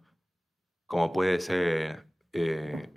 como puede ser eh,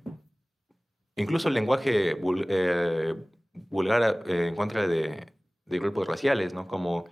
incluso el lenguaje eh, vulgar eh, en contra de, grupos raciales, ¿no? Como,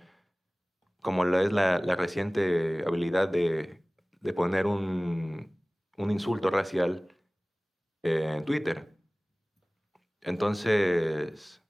como lo es la, reciente habilidad de, poner un, insulto racial en Twitter. Entonces,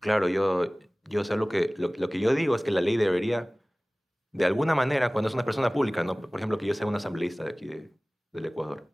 claro, yo, yo sé lo que, lo, que yo digo es que la ley debería, de alguna manera, cuando es una persona pública, ¿no? por ejemplo, que yo sea un asambleísta de aquí del Ecuador,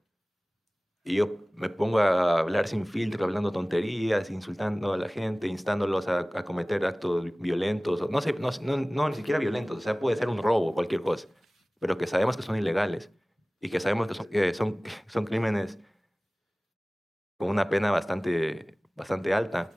y yo me pongo a hablar sin filtro, hablando tonterías, insultando a la gente, instándolos a, cometer actos violentos, no, sé, no, no, ni siquiera violentos, o sea, puede ser un robo, cualquier cosa, pero que sabemos que son ilegales y que sabemos que son, son, son crímenes con una pena bastante, bastante alta.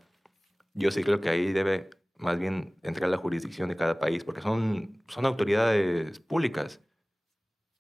Yo sí creo que ahí debe más bien entrar la jurisdicción de cada país, porque son, son autoridades públicas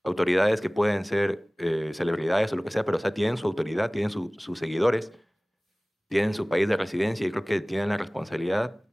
autoridades que pueden ser eh, celebridades o lo que sea, pero o sea, tienen su autoridad, tienen sus seguidores, tienen su país de residencia y creo que tienen la responsabilidad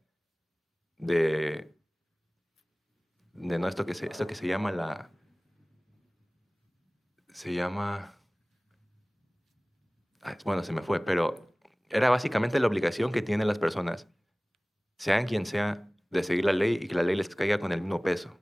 de, de no esto que se, esto que se llama la... Se llama... bueno, se me fue, pero era básicamente la obligación que tienen las personas, sean quien sea, de seguir la ley y que la ley les caiga con el mismo peso.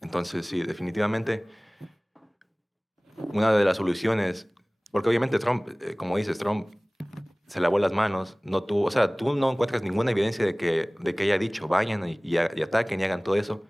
Entonces, sí, definitivamente una de las soluciones, porque obviamente Trump, eh, como dices, Trump se lavó las manos, no tuvo, o sea, tú no encuentras ninguna evidencia de que, de que haya dicho vayan y, y, ataquen y hagan todo eso.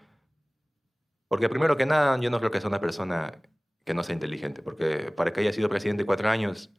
Porque primero que nada, yo no creo que sea una persona que no sea inteligente, porque para que haya sido presidente cuatro años,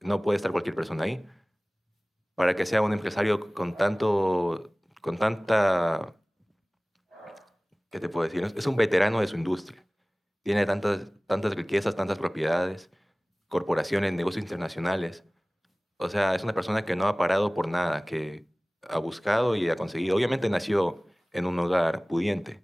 no puede estar cualquier persona ahí. Para que sea un empresario con tanto, con tanta ¿qué te puedo decir? Es un veterano de su industria. Tiene tantas, tantas riquezas, tantas propiedades, corporaciones, negocios internacionales. O sea, es una persona que no ha parado por nada, que ha buscado y ha conseguido. Obviamente nació en un hogar pudiente,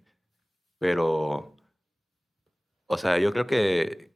pero, o sea, yo creo que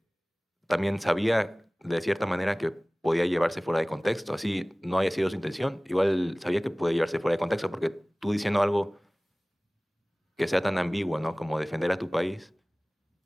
también sabía de cierta manera que podía llevarse fuera de contexto, así no haya sido su intención. Igual sabía que podía llevarse fuera de contexto porque tú diciendo algo que sea tan ambiguo, ¿no? Como defender a tu país,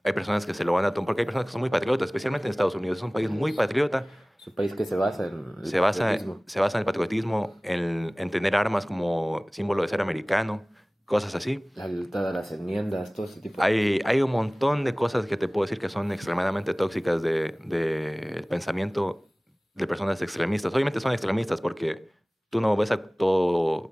hay personas que se lo van a tomar, porque hay personas que son muy patriotas, especialmente en Estados Unidos. Es un país muy patriota. Es un país que se basa en el Se basa, patriotismo. se basa en el patriotismo, en, en tener armas como símbolo de ser americano, cosas así. La a las enmiendas, todo ese tipo de Hay, hay un montón de cosas que te puedo decir que son extremadamente tóxicas de, de pensamiento de personas extremistas. Obviamente son extremistas porque tú no ves a todo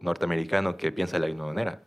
norteamericano que piensa de la misma manera.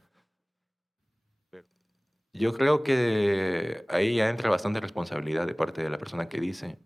Yo creo que ahí ya entra bastante responsabilidad de parte de la persona que dice.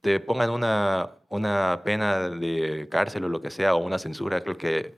Te pongan una, una pena de cárcel o lo que sea, o una censura, creo que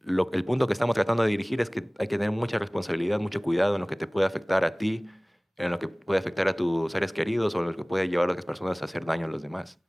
lo- el punto que estamos tratando de dirigir es que hay que tener mucha responsabilidad, mucho cuidado en lo que te puede afectar a ti, en lo que puede afectar a tus seres queridos o en lo que puede llevar a otras personas a hacer daño a los demás.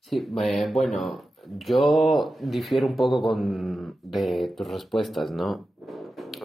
Sí, eh, bueno, yo difiero un poco con de tus respuestas, ¿no?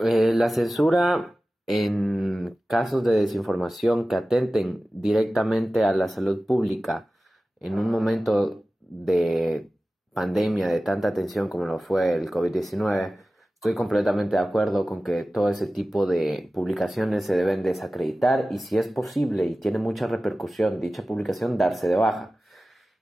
Eh, la censura en casos de desinformación que atenten directamente a la salud pública en un momento de pandemia, de tanta tensión como lo fue el COVID-19, estoy completamente de acuerdo con que todo ese tipo de publicaciones se deben desacreditar y si es posible y tiene mucha repercusión dicha publicación, darse de baja.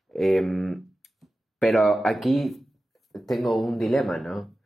Em, pero aquí tengo un dilema, ¿no?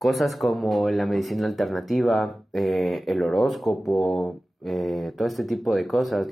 Cosas como la medicina alternativa, eh, el horóscopo, eh, todo este tipo de cosas,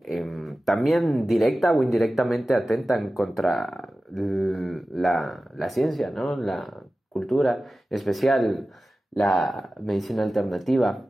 em, también directa o indirectamente atentan contra la, la ciencia, ¿no? La cultura, en especial la medicina alternativa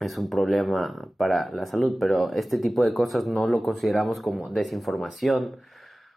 es un problema para la salud, pero este tipo de cosas no lo consideramos como desinformación,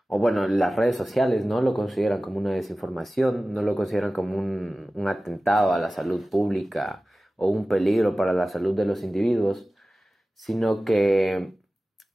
o bueno, las redes sociales no lo consideran como una desinformación, no lo consideran como un, un atentado a la salud pública o un peligro para la salud de los individuos, sino que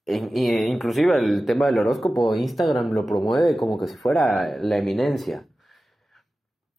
inclusive el tema del horóscopo, Instagram lo promueve como que si fuera la eminencia.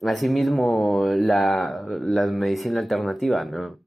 Asimismo, la, medicina alternativa, ¿no?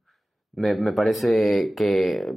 Me, me parece que,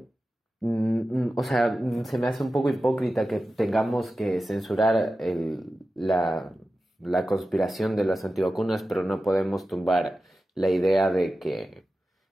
o sea, mm, se me hace un poco hipócrita que tengamos que censurar el- la, la conspiración de las antivacunas, pero no podemos tumbar la idea de que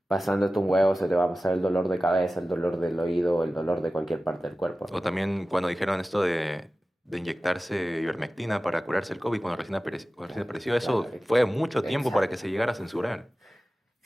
pasándote un huevo se te va a pasar el dolor de cabeza, el dolor del oído, el dolor de cualquier parte del cuerpo. O también cuando dijeron esto de, de inyectarse ivermectina para curarse el COVID, cuando recién, apareció, cuando recién apareció, eso Claro, fue mucho tiempo para que se llegara a censurar.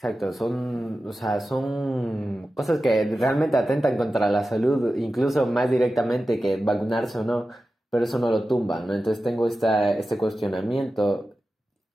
Exacto, son, o sea, son cosas que realmente atentan contra la salud, incluso más directamente que vacunarse o no, pero eso no lo tumba, ¿no? Entonces tengo esta, este cuestionamiento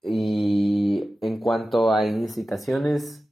y en cuanto a incitaciones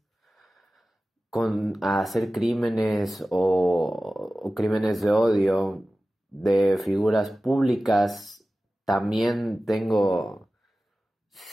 con, a hacer crímenes o, o crímenes de odio de figuras públicas, también tengo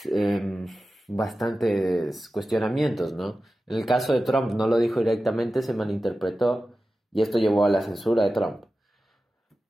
em, bastantes cuestionamientos, ¿no? En el caso de Trump no lo dijo directamente, se malinterpretó y esto llevó a la censura de Trump.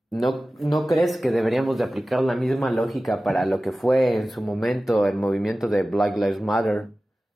¿No, no crees que deberíamos de aplicar la misma lógica para lo que fue en su momento el movimiento de Black Lives Matter,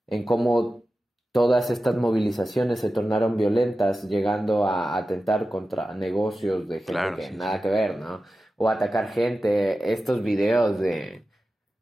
en cómo todas estas movilizaciones se tornaron violentas, llegando a atentar contra negocios de gente Claro, que sí, nada sí. que ver, ¿no? O atacar gente, estos videos de,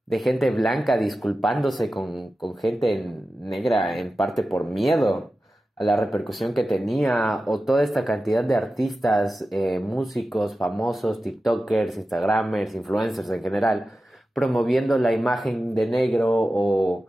de gente blanca disculpándose con, con gente negra en parte por miedo a la repercusión que tenía, o toda esta cantidad de artistas, eh, músicos, famosos, TikTokers, Instagramers, influencers en general, promoviendo la imagen de negro o...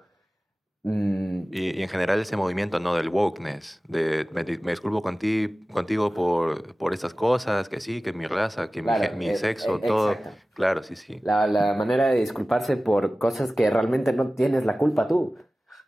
mm, Y, y en general ese movimiento, ¿no? Del wokeness, de me, me disculpo conti- contigo por, por estas cosas, que sí, que mi raza, que mi, Claro, ge- mi eh, sexo, eh, todo. exacto. Claro, sí, sí. La, la manera de disculparse por cosas que realmente no tienes la culpa tú.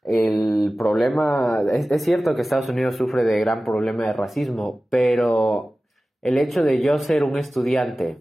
El problema, es, es cierto que Estados Unidos sufre de gran problema de racismo, pero el hecho de yo ser un estudiante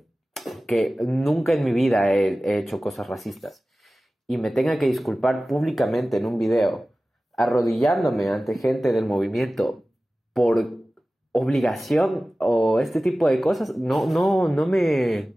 que nunca en mi vida he, he hecho cosas racistas y me tenga que disculpar públicamente en un video, arrodillándome ante gente del movimiento por obligación o este tipo de cosas, no, no, no me,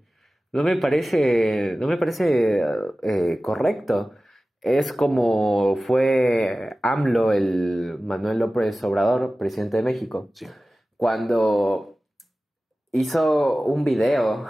no me parece, no me parece eh, correcto. Es como fue AMLO, el Manuel López Obrador, presidente de México, sí. cuando hizo un video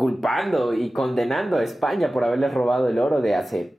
culpando y condenando a España por haberles robado el oro de hace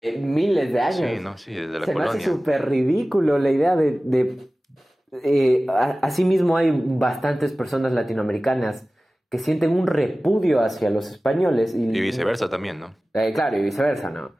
eh, miles de años. Sí, no, sí, desde la Se me hace súper ridículo la idea de, de eh, asimismo hay bastantes personas latinoamericanas que sienten un repudio hacia los españoles. Y, y viceversa también, ¿no? Eh, claro, y viceversa, ¿no?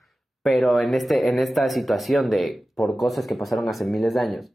Pero en, este, en esta situación de, por cosas que pasaron hace miles de años,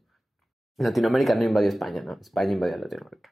Latinoamérica no invadió España, ¿no? España invadió Latinoamérica.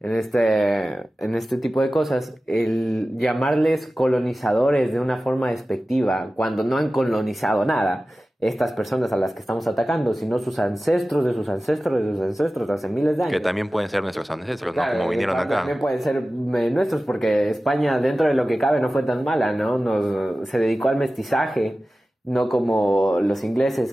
En este, en este tipo de cosas, el llamarles colonizadores de una forma despectiva, cuando no han colonizado nada, estas personas a las que estamos atacando, sino sus ancestros de sus ancestros de sus ancestros hace miles de años. Que también pueden ser nuestros ancestros, ¿no? Como vinieron acá. También pueden ser eh, nuestros, porque España, dentro de lo que cabe, no fue tan mala, ¿no? Nos, se dedicó al mestizaje, no como los ingleses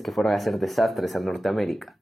que fueron a hacer desastres a Norteamérica.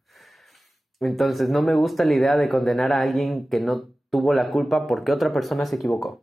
Entonces, no me gusta la idea de condenar a alguien que no tuvo la culpa porque otra persona se equivocó.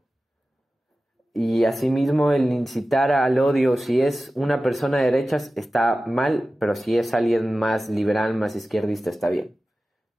Y asimismo el incitar al odio, si es una persona de derechas, está mal, pero si es alguien más liberal, más izquierdista, está bien.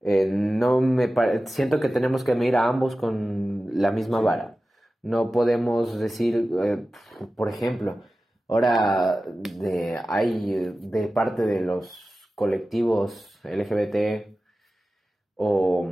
Eh, no me siento que tenemos que medir a ambos con la misma vara. No podemos decir, eh, por ejemplo, ahora de, hay de parte de los colectivos LGBT o,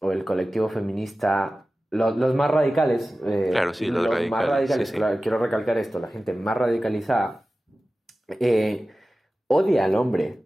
o el colectivo feminista los, más radicales. Eh, claro, sí, los, más radicales. quiero recalcar esto: la gente más radicalizada eh, odia al hombre.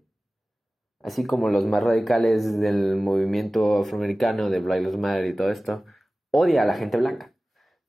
Así como los más radicales del movimiento afroamericano, de Black Lives Matter y todo esto, odia a la gente blanca.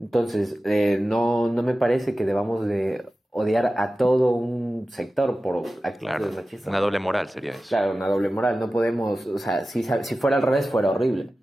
Entonces, eh, no, no me parece que debamos de odiar a todo un sector por actitudes claro, machistas. Una doble moral sería eso. Claro, una doble moral. No podemos, o sea, si, si fuera al revés, fuera horrible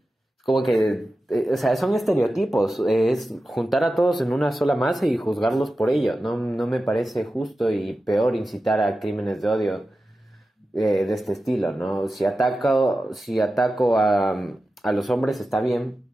como que, eh, o sea, son estereotipos, es juntar a todos en una sola masa y juzgarlos por ello. No, no me parece justo y peor incitar a crímenes de odio eh, de este estilo, ¿no? Si ataco, si ataco a, a los hombres está bien,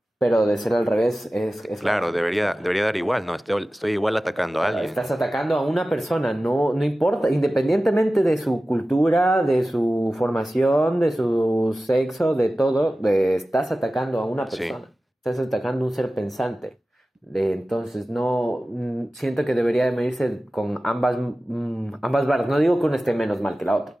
pero de ser al revés es... claro, debería, debería dar igual, ¿no? Estoy, estoy, igual atacando a alguien. Estás atacando a una persona, no, no importa, independientemente de su cultura, de su formación, de su sexo, de todo, estás atacando a una persona. Estás atacando a un ser pensante. De, entonces, no mm, siento que debería de medirse con ambas, mm, ambas barras. No digo que una esté menos mal que la otra.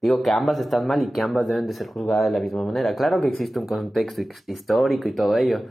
Digo que ambas están mal y que ambas deben de ser juzgadas de la misma manera. Claro que existe un contexto histórico y todo ello,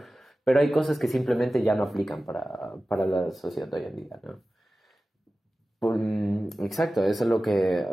pero hay cosas que simplemente ya no aplican para, para la sociedad hoy en día, ¿no? Mm, exacto, eso es lo que,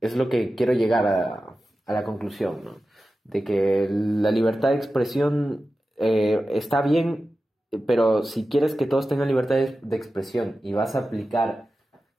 es lo que quiero llegar a, a la conclusión, ¿no? De que la libertad de expresión eh, está bien, pero si quieres que todos tengan libertad de expresión y vas a aplicar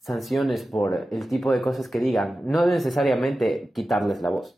sanciones por el tipo de cosas que digan, no necesariamente quitarles la voz,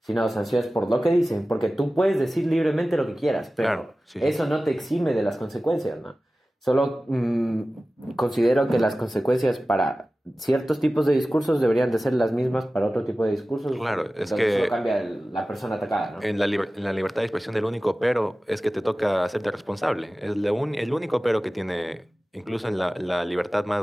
sino sanciones por lo que dicen, porque tú puedes decir libremente lo que quieras, pero eso no te exime de las consecuencias, ¿no? Solo mm, considero que las consecuencias para ciertos tipos de discursos deberían de ser las mismas para otro tipo de discursos. Claro, es que... Solo cambia la persona atacada, ¿no? En la, en la, libertad de expresión el único pero es que te toca hacerte responsable. Es el único pero que tiene incluso en la, libertad más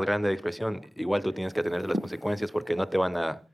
grande de expresión, igual tú tienes que atener las consecuencias porque no te van a,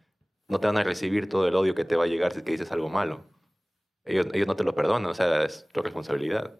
no te van a recibir todo el odio que te va a llegar si que dices algo malo. Ellos, ellos no te lo perdonan, o sea, es tu responsabilidad.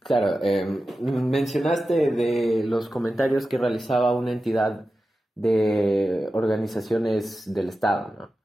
Claro, em, mencionaste de los comentarios que realizaba una entidad de organizaciones del Estado, ¿no?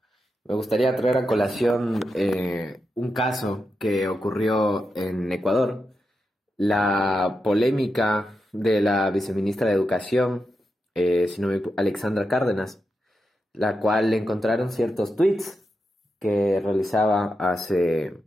Me gustaría traer a colación eh, un caso que ocurrió en Ecuador, la polémica de la viceministra de Educación, eh, Alexandra Cárdenas, la cual le encontraron ciertos tweets que realizaba hace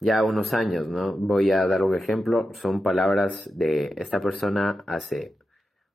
ya unos años, ¿no? Voy a dar un ejemplo, son palabras de esta persona hace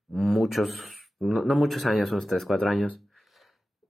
muchos, no, muchos años, unos 3, 4 años.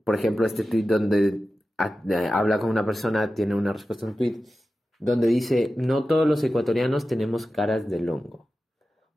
Por ejemplo, este tweet donde habla con una persona, tiene una respuesta a un tweet donde dice, no todos los ecuatorianos tenemos caras de longo.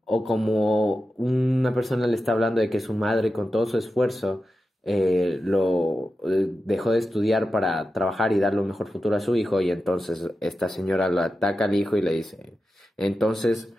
O como una persona le está hablando de que su madre con todo su esfuerzo eh, lo eh, dejó de estudiar para trabajar y darle un mejor futuro a su hijo y entonces esta señora lo ataca al hijo y le dice, entonces,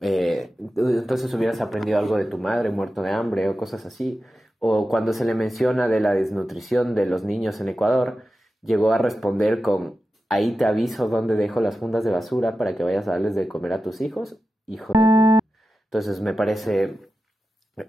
eh, entonces hubieras aprendido algo de tu madre muerto de hambre o cosas así. O cuando se le menciona de la desnutrición de los niños en Ecuador, llegó a responder con, ahí te aviso dónde dejo las fundas de basura para que vayas a darles de comer a tus hijos, hijo de... Entonces me parece...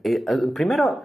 Eh, primero,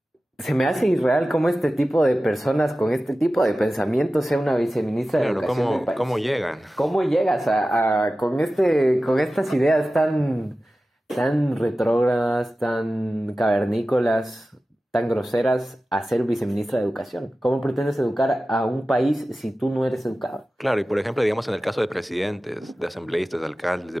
se me hace irreal cómo este tipo de personas con este tipo de pensamiento sea una viceministra de Educación ¿cómo, del país. ¿cómo llegan? ¿Cómo llegas a, a- con este con estas ideas tan tan retrógradas, tan cavernícolas, tan groseras a ser viceministra de Educación? ¿Cómo pretendes educar a un país si tú no eres educado? Claro, y por ejemplo, digamos en el caso de presidentes, de asambleístas, de alcaldes, de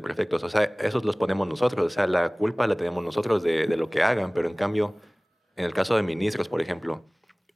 prefectos, o sea, esos los ponemos nosotros, o sea, la culpa la tenemos nosotros de, de lo que hagan, pero en cambio, en el caso de ministros, por ejemplo,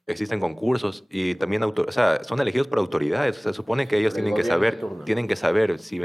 existen concursos y también, o sea, son elegidos por autoridades, o sea, supone que ellos Del tienen que saber, tienen que saber si,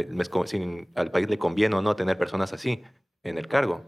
si al país le conviene o no tener personas así en el cargo.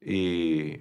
Y,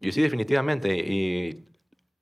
y sí, definitivamente, y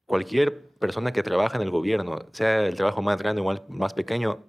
cualquier persona que trabaja en el gobierno, sea el trabajo más grande o más pequeño,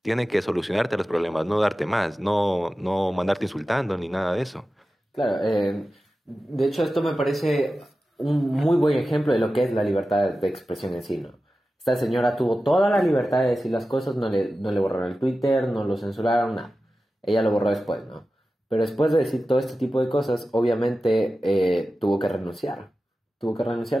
tiene que solucionarte los problemas, no darte más, no, no mandarte insultando ni nada de eso. Claro, eh, de hecho esto me parece un muy buen ejemplo de lo que es la libertad de expresión en sí, ¿no? Esta señora tuvo toda la libertad de decir las cosas, no le, no le borraron el Twitter, no lo censuraron, nada. Ella lo borró después, ¿no? Pero después de decir todo este tipo de cosas, obviamente eh, tuvo que renunciar. Tuvo que renunciar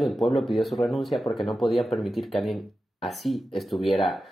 el pueblo pidió su renuncia porque no podía permitir que alguien así estuviera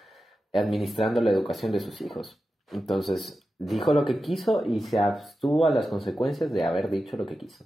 administrando la educación de sus hijos. Entonces, dijo lo que quiso y se abstuvo a las consecuencias de haber dicho lo que quiso.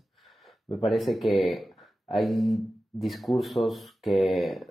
Me parece que hay discursos que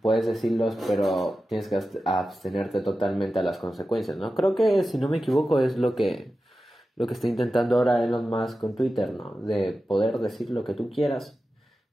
puedes decirlos, pero tienes que abst- abstenerte totalmente a las consecuencias, ¿no? Creo que, si no me equivoco, es lo que, lo que está intentando ahora Elon Musk con Twitter, ¿no? De poder decir lo que tú quieras,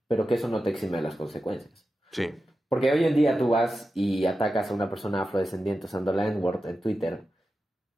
pero que eso no te exime de las consecuencias. Sí, Porque hoy en día tú vas y atacas a una persona afrodescendiente usando la N-word en Twitter,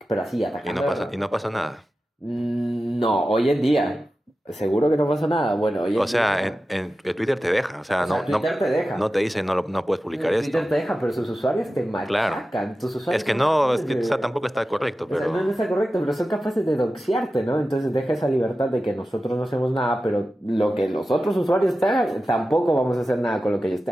pero así y atacando. no pasa, y no pasa nada. Mm, No, hoy en día. Seguro que no pasa nada. Bueno, hoy en O sea, en, en- en Twitter te deja, o sea, O sea, no, no, Twitter te deja. no te dice no, no puedes publicar esto. Twitter te deja, pero sus usuarios te machacan. Tus usuarios Es que no, es que, o sea, tampoco está correcto, O sea, pero... no, no está correcto, pero son capaces de doxearte, ¿no? Entonces deja esa libertad de que nosotros no hacemos nada, pero lo que los otros usuarios te hagan, tampoco vamos a hacer nada con lo que ellos te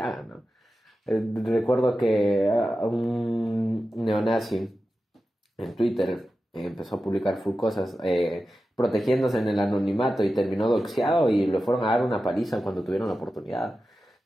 hagan, ¿no? Eh, recuerdo que un neonazi en Twitter eh, empezó a publicar full cosas eh, protegiéndose en el anonimato y terminó doxeado y le fueron a dar una paliza cuando tuvieron la oportunidad.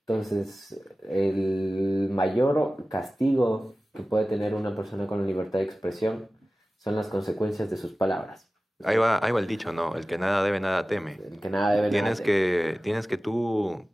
Entonces, el mayor castigo que puede tener una persona con la libertad de expresión son las consecuencias de sus palabras. Ahí va, ahí va el dicho, ¿no? El que nada debe, nada teme. El que nada debe Tienes nada que, tienes que tú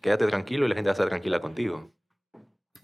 quédate tranquilo y la gente va a estar tranquila contigo.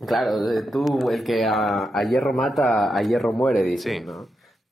Claro, eh, tú, el que a, a hierro mata, a hierro muere, dicen, Sí. ¿no?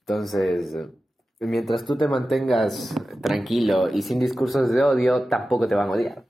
Entonces, mientras tú te mantengas tranquilo y sin discursos de odio, tampoco te van a odiar.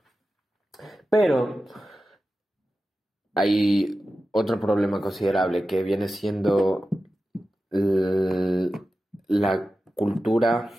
Pero hay otro problema considerable que viene siendo la cultura,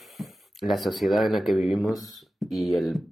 la sociedad en la que vivimos y el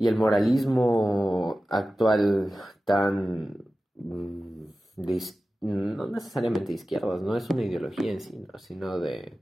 y el moralismo actual tan mm, de is- no necesariamente izquierdas, no es una ideología en sí, ¿no? sino de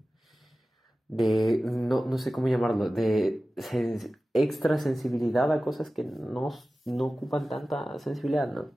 de no, no sé cómo llamarlo, de extra sensibilidad a cosas que no, no ocupan tanta sensibilidad, ¿no?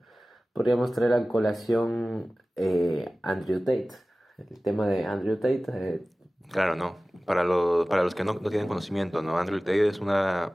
Podríamos traer a colación eh, Andrew Tate, el tema de Andrew Tate, eh, Claro, no. Para, los para los que no, no tienen conocimiento, ¿no? Andrew Tate es una...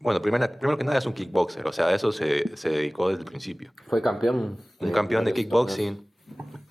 Bueno, primero, primero que nada es un kickboxer, o sea, a eso se, se dedicó desde el principio. fue campeón. Un campeón de kickboxing,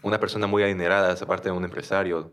una persona muy adinerada, aparte de un empresario.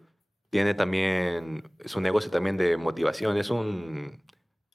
Tiene también su negocio también de motivación. Es un...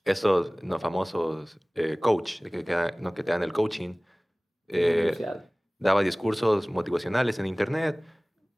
Esos no, famosos eh, coach que, que, no, que te dan el coaching. Eh, daba discursos motivacionales en internet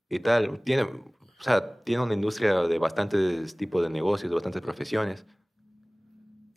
y tal. Tiene, o sea, tiene una industria de bastantes tipos de negocios, de bastantes profesiones.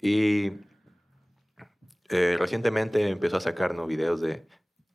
Y eh, recientemente empezó a sacar ¿no? videos de,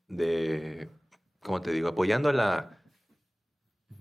de, ¿cómo te digo? Apoyando a la,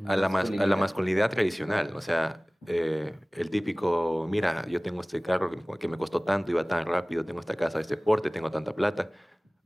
a la, mas- a la masculinidad tradicional. O sea, eh, el típico, mira, yo tengo este carro que, que me costó tanto, iba tan rápido, tengo esta casa este porte, tengo tanta plata.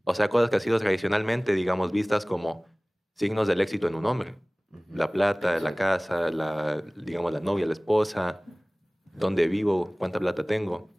O sea, cosas que han sido tradicionalmente, digamos, vistas como signos del éxito en un hombre. La plata, la casa, la, digamos, la novia, la esposa, dónde vivo, cuánta plata tengo,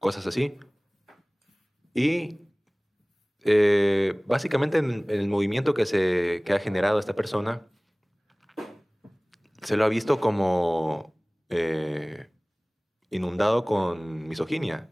cosas así. Y eh, básicamente en, en el movimiento que, se, que ha generado esta persona, se lo ha visto como eh, inundado con misoginia.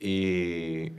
Y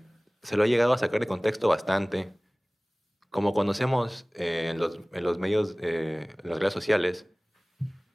se lo ha llegado a sacar de contexto bastante. Como conocemos eh, en, los, en, los, medios, eh, en las redes sociales,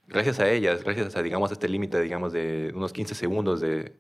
gracias a ellas, gracias a, digamos, este límite, digamos, de unos 15 segundos de,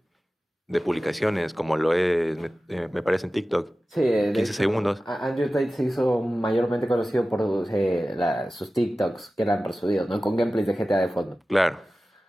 de publicaciones, como lo es, me, eh, me parece en TikTok, Sí, de 15 hecho, segundos. Andrew Tate se hizo mayormente conocido por eh, la- sus TikToks que eran resubidos, ¿no? Con gameplays de GTA de fondo. Claro.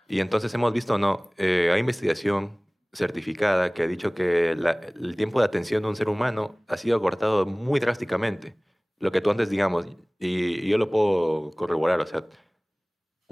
Y entonces hemos visto, no, eh, hay investigación certificada que ha dicho que la- el tiempo de atención de un ser humano ha sido acortado muy drásticamente. Lo que tú antes, digamos, y, y yo lo puedo corroborar, o sea,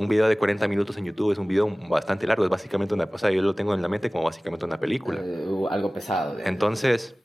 un video de 40 minutos en YouTube es un video bastante largo, es básicamente una, o sea, yo lo tengo en la mente como básicamente una película. Eh, algo pesado. Entonces,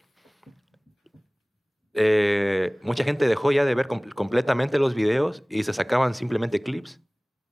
eh, mucha gente dejó ya de ver com- completamente los videos y se sacaban simplemente clips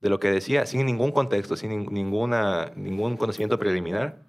de lo que decía sin ningún contexto, sin nin- ninguna, ningún conocimiento preliminar.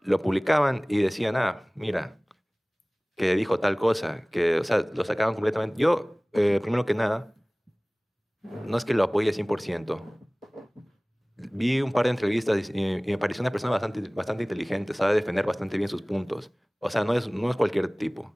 Lo publicaban y decían, ah, mira, que dijo tal cosa, que, o sea, lo sacaban completamente. Yo, eh, primero que nada, no es que lo apoye 100%. Vi un par de entrevistas y, me pareció una persona bastante, bastante inteligente, sabe defender bastante bien sus puntos. O sea, no es, no es cualquier tipo.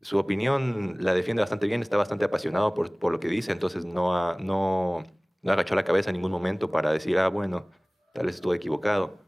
Su opinión la defiende bastante bien, está bastante apasionado por, por lo que dice, entonces no, no, no agachó la cabeza en ningún momento para decir, ah, bueno, tal vez estuve equivocado.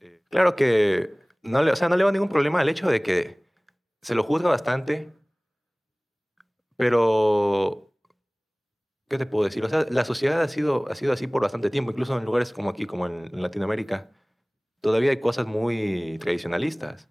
Eh, Claro que no le, o sea, no le veo ningún problema al hecho de que se lo juzga bastante, pero ¿Qué te puedo decir? O sea, la sociedad ha sido, ha sido así por bastante tiempo, incluso en lugares como aquí, como en, en Latinoamérica. Todavía hay cosas muy tradicionalistas,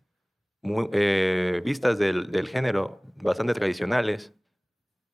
muy, eh, vistas del, del género, bastante tradicionales.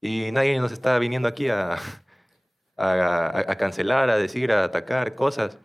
Y nadie nos está viniendo aquí a, a, a- a cancelar, a decir, a atacar cosas,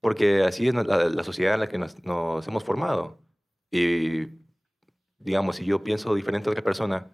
porque así es la, la sociedad en la que nos, nos hemos formado. Y, digamos, si yo pienso diferente a otra persona,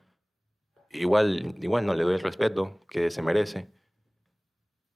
igual, igual no le doy el respeto que se merece,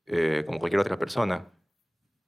eh, como cualquier otra persona.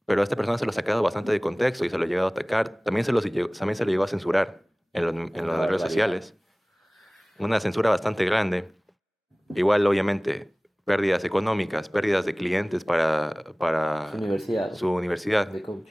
Pero a esta persona se lo ha sacado bastante de contexto y se lo ha llegado a atacar. También se lo, llegó- también se lo llegó a censurar en, en las redes sociales. Una censura bastante grande. Igual, obviamente, pérdidas económicas, pérdidas de clientes para, para Su universidad. su universidad. De coach.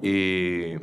Y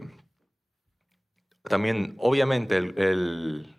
también, obviamente, el, el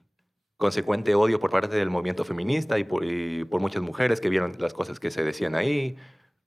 consecuente odio por parte del movimiento feminista y por, y por muchas mujeres que vieron las cosas que se decían ahí.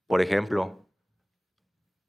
Por ejemplo,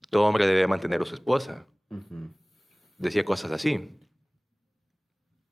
todo hombre debe mantener a su esposa. Decía cosas así.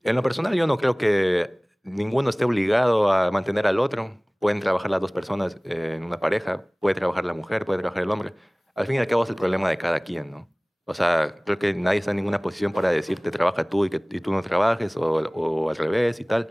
En lo personal, yo no creo que ninguno esté obligado a mantener al otro. Pueden trabajar las dos personas eh, en una pareja, puede trabajar la mujer, puede trabajar el hombre. Al fin y al cabo es el problema de cada quien, ¿no? O sea, creo que nadie está en ninguna posición para decirte trabaja tú y que tú no trabajes o, al revés y tal.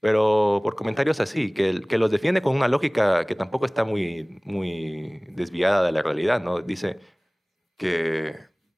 Pero por comentarios así, que, que los defiende con una lógica que tampoco está muy, muy desviada de la realidad, ¿no? Dice que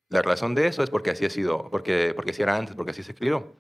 la razón de eso es porque así ha sido, porque, porque así era antes, porque así se crió.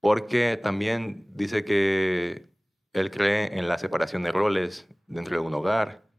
Porque también dice que él cree en la separación de roles dentro de un hogar,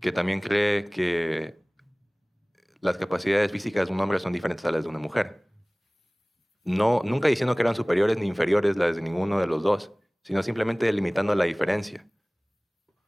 que también cree que las capacidades físicas de un hombre son diferentes a las de una mujer. No, nunca diciendo que eran superiores ni inferiores las de ninguno de los dos, sino simplemente limitando la diferencia.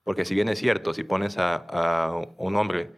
Porque si bien es cierto, si pones a, a un hombre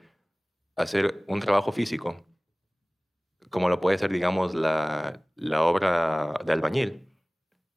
a hacer un trabajo físico, como lo puede ser, digamos, la, la obra de albañil,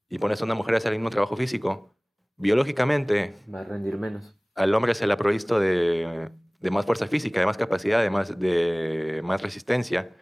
y pones a una mujer a hacer el mismo trabajo físico, biológicamente Va a rendir menos. Al hombre se le ha provisto de, más fuerza física, de más capacidad, de más, resistencia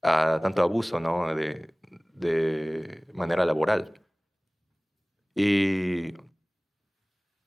a tanto abuso ¿no? de, manera laboral. Y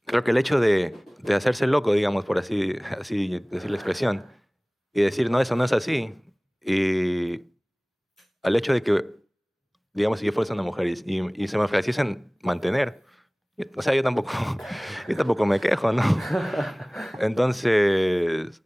creo que el hecho de, hacerse loco, digamos, por así, así decir la expresión, y decir, no, eso no es así, y al hecho de que, digamos, si yo fuese una mujer y, y- y se me ofreciesen mantener, o sea, yo tampoco, yo tampoco me quejo, ¿no? Entonces,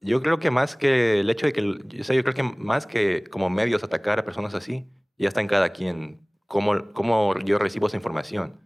yo creo que más que el hecho de que, o sea, yo creo que más que como medios atacar a personas así, ya está en cada quien cómo, cómo yo recibo esa información.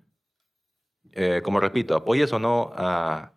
Eh, como repito, apoyes o no a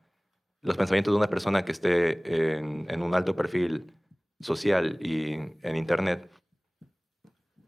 los pensamientos de una persona que esté en, en un alto perfil social y en Internet,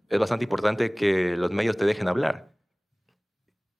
es bastante importante que los medios te dejen hablar.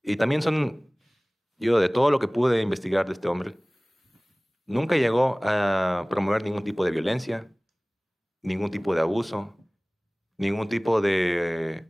Y también son, yo de todo lo que pude investigar de este hombre, nunca llegó a promover ningún tipo de violencia, ningún tipo de abuso, ningún tipo de...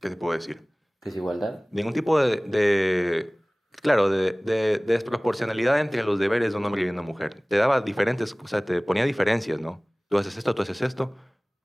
¿Qué te puedo decir? Desigualdad. Ningún tipo de, de claro, de, de, desproporcionalidad entre los deberes de un hombre y una mujer. Te daba diferentes, o sea, te ponía diferencias, ¿no? Tú haces esto, tú haces esto,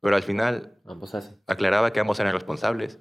pero al final ambos hacen. aclaraba que ambos eran responsables,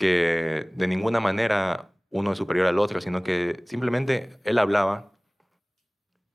que de ninguna manera uno es superior al otro, sino que simplemente él hablaba,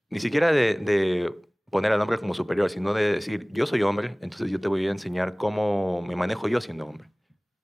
ni siquiera de, poner al hombre como superior, sino de decir, yo soy hombre, entonces yo te voy a enseñar cómo me manejo yo siendo hombre.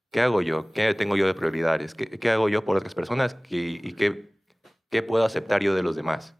¿Qué hago yo? ¿Qué tengo yo de prioridades? ¿Qué, hago yo por otras personas? ¿Y, qué puedo aceptar yo de los demás?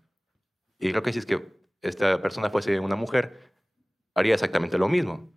Y creo que si es que esta persona fuese una mujer, haría exactamente lo mismo.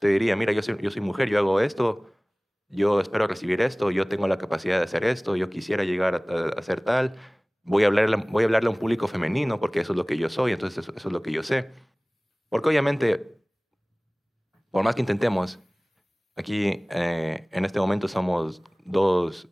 Te diría, mira, yo soy, yo soy mujer, yo hago esto, yo espero recibir esto, yo tengo la capacidad de hacer esto, yo quisiera llegar a, a tal, voy a, hablarle, voy a hablarle a un público femenino porque eso es lo que yo soy, entonces eso, eso es lo que yo sé. Porque obviamente, por más que intentemos, aquí eh, en este momento somos dos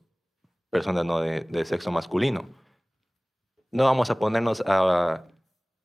personas ¿no? de, de, sexo masculino. No vamos a ponernos a, a,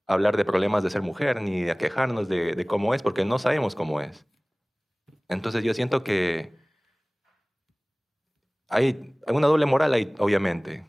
hablar de problemas de ser mujer ni a quejarnos de, de, cómo es, porque no sabemos cómo es. Entonces yo siento que hay, hay una doble moral ahí, obviamente.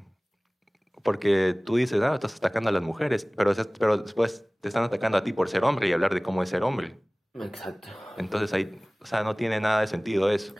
Porque tú dices, ah, estás atacando a las mujeres, pero, pero después te están atacando a ti por ser hombre y hablar de cómo es ser hombre. Exacto. Entonces ahí, o sea, no tiene nada de sentido eso.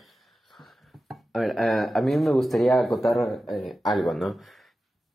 A ver, uh, a mí me gustaría acotar eh, algo, ¿no?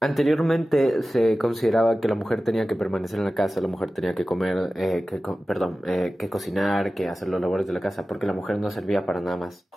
Anteriormente se consideraba que la mujer tenía que permanecer en la casa, la mujer tenía que comer, eh, que, perdón, eh, que cocinar, que hacer los labores de la casa, porque la mujer no servía para nada más.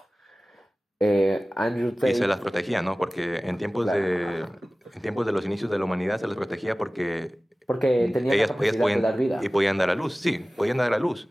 Eh, Andrew Tate... Y se las protegía, ¿no? Porque en tiempos, claro. de, en tiempos de los inicios de la humanidad se las protegía porque... Porque tenían ellas, la capacidad ellas podían, de dar vida. Y podían dar a luz, sí, podían dar a luz.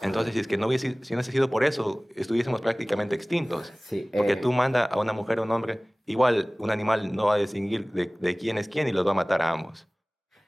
Entonces, si es que no hubiese, si no hubiese sido por eso, estuviésemos prácticamente extintos. Sí, Porque eh, tú manda a una mujer o un hombre, igual un animal no va a distinguir de, de quién es quién y los va a matar a ambos.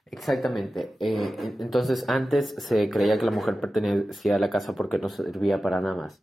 Exactamente. Eh, entonces, antes se creía que la mujer pertenecía a la casa porque no servía para nada más.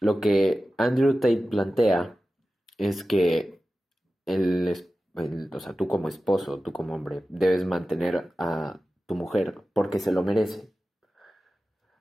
Lo que Andrew Tate plantea es que el, el, o sea, tú como esposo, tú como hombre, debes mantener a tu mujer porque se lo merece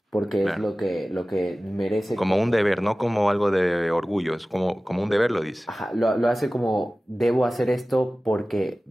porque claro. es lo que, lo que merece. Como un deber, no como algo de orgullo, es como, como un deber lo dice. Ajá, lo, lo, hace como, debo hacer esto porque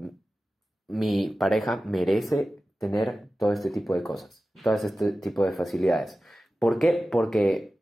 mi pareja merece tener todo este tipo de cosas, todo este tipo de facilidades. ¿Por qué? Porque,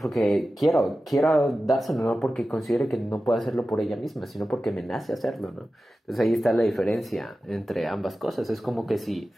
porque quiero, quiero dárselo, no porque considere que no puedo hacerlo por ella misma, sino porque me nace hacerlo, ¿no? Entonces ahí está la diferencia entre ambas cosas. Es como que si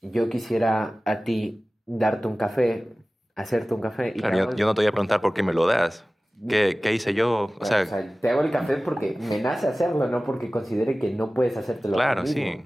yo quisiera a ti darte un café, hacerte un café. Y claro, yo, yo, no te voy a preguntar por qué me lo das. ¿Qué, qué hice yo? O, sea, o, sea, te hago el café porque me nace hacerlo, no porque considere que no puedes hacértelo. Claro, sí.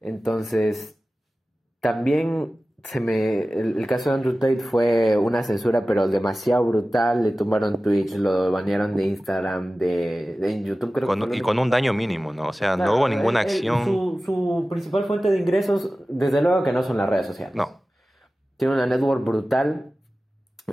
Entonces, también se me. El, el, caso de Andrew Tate fue una censura, pero demasiado brutal. Le tumbaron Twitch, lo banearon de Instagram, de, de YouTube, creo con, que. Y con un daño mínimo, ¿no? O sea, claro, no hubo ninguna el, acción. Su, su principal fuente de ingresos, desde luego que no son las redes sociales. No tiene una network brutal,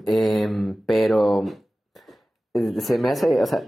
eh, pero se me hace, o sea,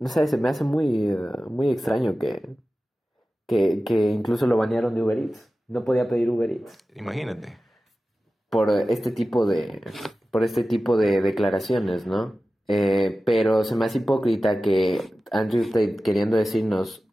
no sé, se me hace muy, muy extraño que, que, que, incluso lo banearon de Uber Eats. No podía pedir Uber Eats. Imagínate. Por este tipo de, por este tipo de declaraciones, ¿no? Eh, pero se me hace hipócrita que Andrew Tate queriendo decirnos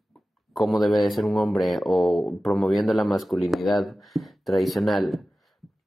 cómo debe de ser un hombre o promoviendo la masculinidad tradicional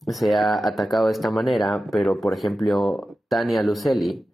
se ha atacado de esta manera, pero por ejemplo, Tania Lucelli,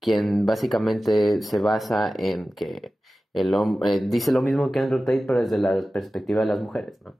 quien básicamente se basa en que el hombre eh, dice lo mismo que Andrew Tate, pero desde la perspectiva de las mujeres, ¿no?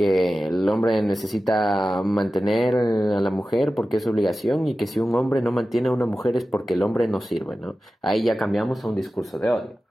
Que el hombre necesita mantener a la mujer porque es obligación y que si un hombre no mantiene a una mujer es porque el hombre no sirve, ¿no? Ahí ya cambiamos a un discurso de odio.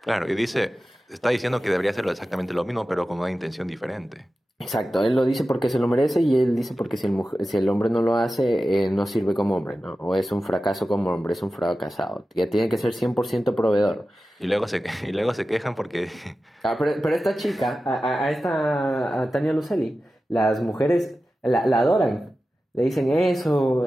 Claro, y dice, está diciendo que debería hacerlo exactamente lo mismo, pero con una intención diferente. Exacto, él lo dice porque se lo merece y él dice porque si el, mujer, si el hombre no lo hace, eh, no sirve como hombre, ¿no? O es un fracaso como hombre, es un fracasado. Ya tiene que ser 100% proveedor. Y luego se, y luego se quejan porque... Ah, pero, pero, esta chica, a, a esta a Tania Lucelli, las mujeres la, la, adoran. Le dicen eso,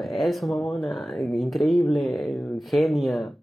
eso, mamona, increíble, genia.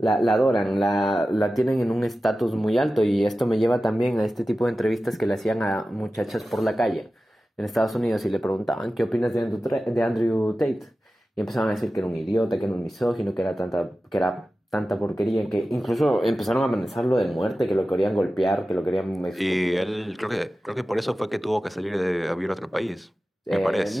La, la adoran, la, la tienen en un estatus muy alto y esto me lleva también a este tipo de entrevistas que le hacían a muchachas por la calle en Estados Unidos y le preguntaban, ¿qué opinas de Andrew, de Andrew Tate? Y empezaban a decir que era un idiota, que era un misógino, que era tanta, que era tanta porquería, que incluso empezaron a amenazarlo de muerte, que lo querían golpear, que lo querían... Y él, creo que, creo que por eso fue que tuvo que salir de, a vivir a otro país, me Eh, parece.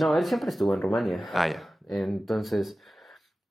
No, él siempre estuvo en Rumania. Ah, ya. Entonces,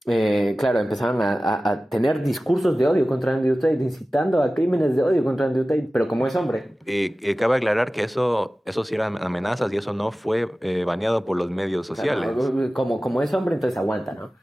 eh, claro, empezaron a, a- a tener discursos de odio contra Andrew Tate, incitando a crímenes de odio contra Andrew Tate, pero como es hombre. Y, y cabe aclarar que eso, eso sí eran amenazas y eso no fue eh, baneado por los medios sociales. Claro, como, como es hombre, entonces aguanta, ¿no?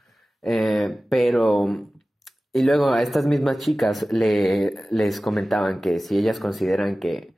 Eh, pero, y luego a estas mismas chicas le, les comentaban que si ellas consideran que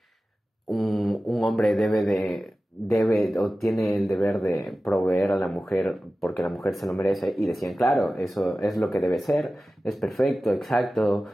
un, un hombre debe de, debe o tiene el deber de proveer a la mujer porque la mujer se lo merece, y decían, claro, eso es lo que debe ser, es perfecto, exacto,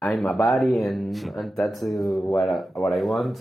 I'm a body and, and that's what I, what I want,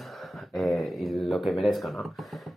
eh, y lo que merezco, ¿no?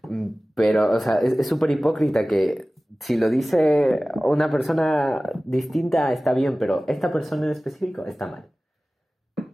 Mm, Pero, o sea, es es súper hipócrita que si lo dice una persona distinta está bien, pero esta persona en específico está mal.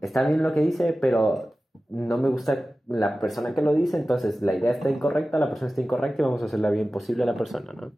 Está bien lo que dice, pero no me gusta la persona que lo dice, entonces la idea está incorrecta, la persona está incorrecta y vamos a hacerla bien posible a la persona, ¿no?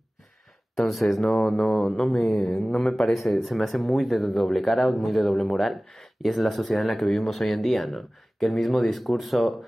Entonces, no, no, no me, no me parece, se me hace muy de doble cara, muy de doble moral, y es la sociedad en la que vivimos hoy en día, ¿no? Que el mismo discurso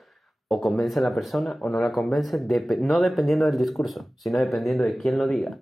o convence a la persona o no la convence, dep- no dependiendo del discurso, sino dependiendo de quién lo diga.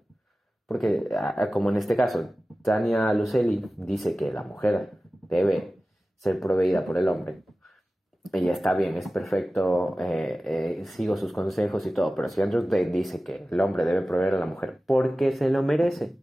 Porque, como en este caso, Tania Lucelli dice que la mujer debe ser proveída por el hombre. Ella está bien, es perfecto, eh, eh, sigo sus consejos y todo, pero si Andrew Tate dice que el hombre debe proveer a la mujer porque se lo merece,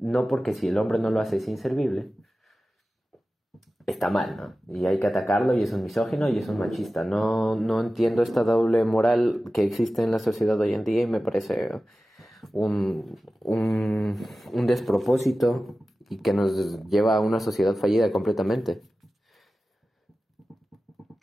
no porque si el hombre no lo hace es inservible, está mal, ¿no? Y hay que atacarlo y es un misógino y es un machista. No, no entiendo esta doble moral que existe en la sociedad hoy en día y me parece un, un, un despropósito y que nos lleva a una sociedad fallida completamente.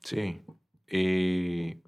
Sí. Y,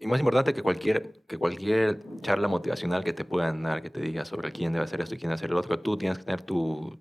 y más importante que cualquier, que cualquier charla motivacional que te puedan dar, que te diga sobre quién debe hacer esto y quién debe hacer el otro, tú tienes que tener tu,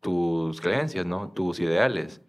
tus creencias, ¿no? Tus ideales.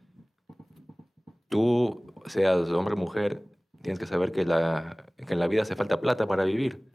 Tú, seas hombre o mujer, tienes que saber que, la, que en la vida hace falta plata para vivir.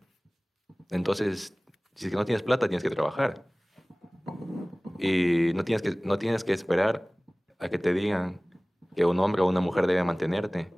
Entonces, si no tienes plata, tienes que trabajar. Y no tienes que, no tienes que esperar a que te digan que un hombre o una mujer debe mantenerte,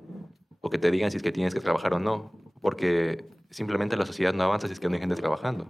o que te digan si es que tienes que trabajar o no, porque simplemente la sociedad no avanza si es que no hay gente trabajando.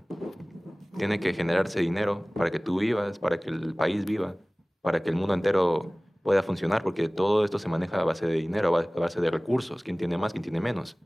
Tiene que generarse dinero para que tú vivas, para que el país viva, para que el mundo entero pueda funcionar, porque todo esto se maneja a base de dinero, a ba- a base de recursos, quién tiene más, quién tiene menos.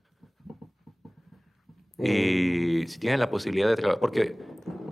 Y si tienen la posibilidad de trabajar, porque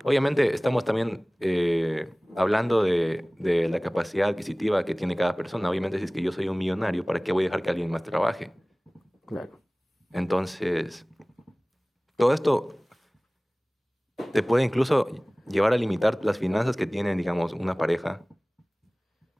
obviamente estamos también eh, hablando de, de la capacidad adquisitiva que tiene cada persona. Obviamente si es que yo soy un millonario, ¿para qué voy a dejar que alguien más trabaje? Claro. Entonces, todo esto te puede incluso llevar a limitar las finanzas que tiene, digamos, una pareja.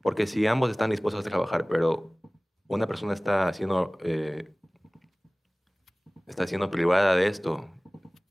Porque si ambos están dispuestos a trabajar, pero una persona está siendo, eh, está siendo privada de esto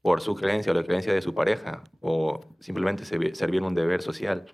por su creencia o la creencia de su pareja, o simplemente servi- servir un deber social,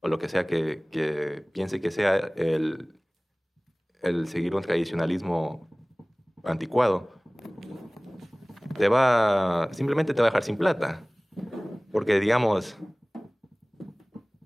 o lo que sea que, piense que sea el, el seguir un tradicionalismo anticuado, te va, simplemente te va a dejar sin plata. Porque digamos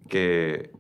que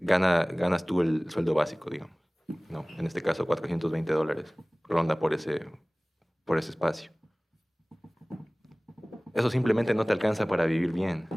gana, ganas tú el sueldo básico, digamos. ¿no? En este caso, 420 dólares. Ronda por ese, por ese espacio. Eso simplemente no te alcanza para vivir bien.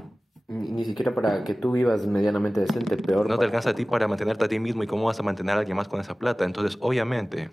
Ni, ni siquiera para que tú vivas medianamente decente, peor. No te alcanza a ti para mantenerte a ti mismo y cómo vas a mantener a alguien más con esa plata. Entonces, obviamente,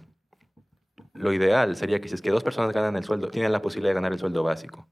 lo ideal sería que si es que dos personas ganan el sueldo, tienen la posibilidad de ganar el sueldo básico.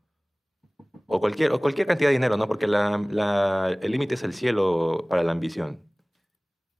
O cualquier, o cualquier cantidad de dinero, ¿no? Porque la- la- el límite es el cielo para la ambición.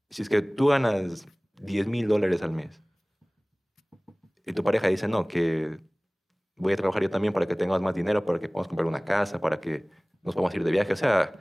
Si es que tú ganas 10 mil dólares al mes y tu pareja dice, no, que voy a trabajar yo también para que tengamos más dinero, para que podamos comprar una casa, para que nos podamos ir de viaje. O sea,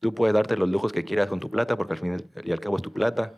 tú puedes darte los lujos que quieras con tu plata, porque al fin y al cabo es tu plata.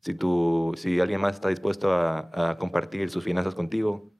Si, tú, si alguien más está dispuesto a, a compartir sus finanzas contigo,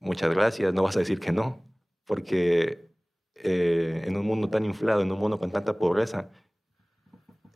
muchas gracias, no vas a decir que no, porque eh, en un mundo tan inflado, en un mundo con tanta pobreza,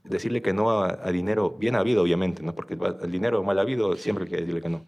decirle que no a, a dinero bien habido, obviamente, ¿no? Porque el dinero mal habido siempre hay que decirle que no.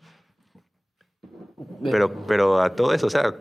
Pero, pero a todo eso, o sea,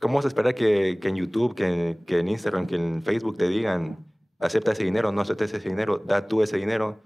¿cómo vas a esperar que, que en YouTube, que, que en Instagram, que en Facebook te digan, acepta ese dinero, no aceptes ese dinero, da tú ese dinero?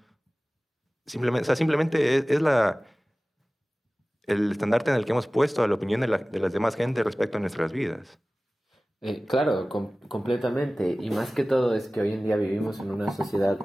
Simplemente, o sea, simplemente es, es la, el estandarte en el que hemos puesto a la opinión de, la, de las demás gente respecto a nuestras vidas. Eh, claro, com- completamente. Y más que todo es que hoy en día vivimos en una sociedad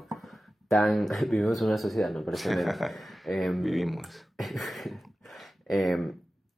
tan... vivimos en una sociedad, no, personalmente. Em, Vivimos. em,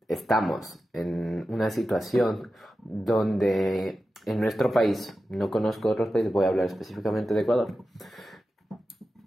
estamos en una situación donde en nuestro país, no conozco otros países, voy a hablar específicamente de Ecuador,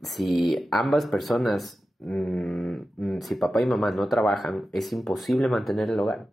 si ambas personas, mm, mm, si papá y mamá no trabajan, es imposible mantener el hogar.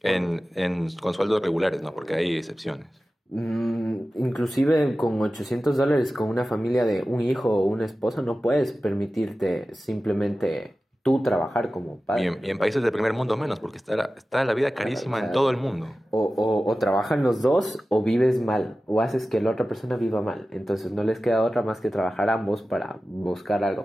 En, en, con sueldos regulares, ¿no? Porque hay excepciones. Mm, inclusive con 800 dólares con una familia de un hijo o una esposa no puedes permitirte simplemente tú trabajar como padre. Y en, y en países del primer mundo menos, porque está la, está la vida carísima en todo el mundo. O, o, o trabajan los dos o vives mal o haces que la otra persona viva mal. Entonces no les queda otra más que trabajar ambos para buscar algo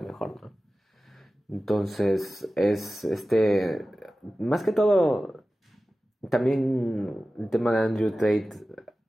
mejor, ¿no? Entonces es este, más que todo, también el tema de Andrew Tate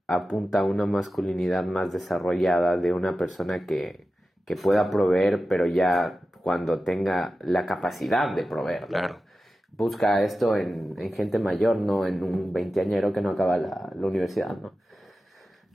apunta a una masculinidad más desarrollada de una persona que, que pueda proveer, pero ya cuando tenga la capacidad de proveer. ¿no? Claro. Busca esto en, en, gente mayor, no en un veinteañero que no acaba la, la, universidad, ¿no?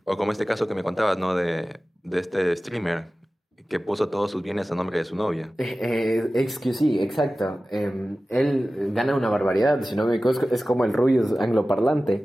O como este caso que me contabas, ¿no? De, de este streamer que puso todos sus bienes a nombre de su novia. Eh, eh, XQC, exacto. Eh, él gana una barbaridad, si no me equivoco, es como el Rubius angloparlante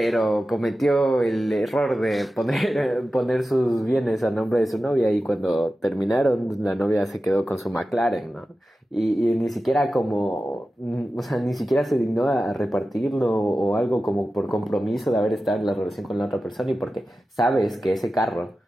pero cometió el error de poner, poner sus bienes a nombre de su novia y cuando terminaron la novia se quedó con su McLaren, ¿no? Y, ni siquiera como, o sea, ni siquiera se dignó a repartirlo o algo como por compromiso de haber estado en la relación con la otra persona y porque sabes que ese carro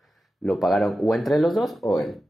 lo pagaron o entre los dos o él.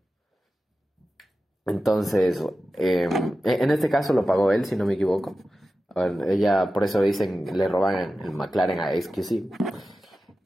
Entonces, eh, en este caso lo pagó él, si no me equivoco. Ella, por eso dicen, le roban el McLaren a XQC.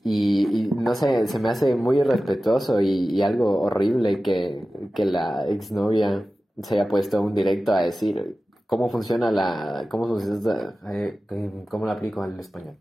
Y, y, no sé, se me hace muy irrespetuoso y, algo horrible que, que, la exnovia se haya puesto un directo a decir cómo funciona la. cómo funciona. Eh, ¿Cómo lo aplico al español?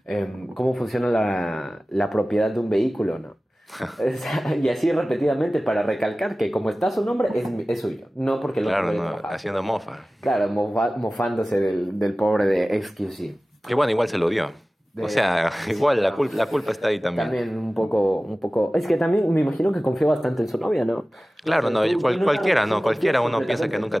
Eh, cómo funciona la, la propiedad de un vehículo, ¿no? y así repetidamente para recalcar que como está su nombre es, es suyo, no porque lo Claro, no, haciendo mofa. Claro, mofa, mofándose del, del, pobre de XQC. Que bueno, igual se lo dio. De... O sea, igual la culpa, la culpa está ahí también. También un poco, un poco... Es que también me imagino que confió bastante en su novia, ¿no? Claro, no, cual, cualquiera, no, cualquiera uno piensa que nunca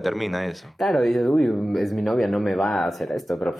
termina eso. Claro, dice, uy, es mi novia, no me va a hacer esto, pero...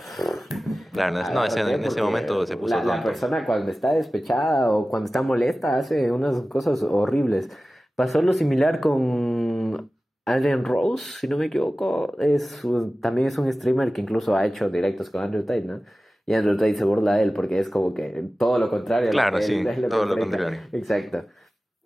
Claro, no, no ese, en ese momento se puso la, la, persona cuando está despechada o cuando está molesta hace unas cosas horribles. Pasó lo similar con Adrian Rose, si no me equivoco. Es, también es un streamer que incluso ha hecho directos con Andrew Tate, ¿no? Y Andrew Tate se burla de él porque es como que todo lo contrario. Claro, sí, él, lo todo lo contrario. Exacto.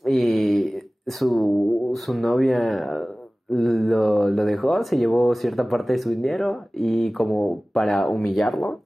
Y su, su novia lo, lo dejó, se llevó cierta parte de su dinero y como para humillarlo,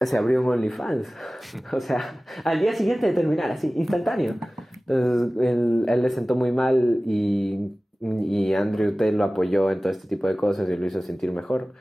se abrió un OnlyFans. o sea, al día siguiente de terminar, así, instantáneo. Entonces, él, él le sentó muy mal y, y Andrew Tate lo apoyó en todo este tipo de cosas y lo hizo sentir mejor.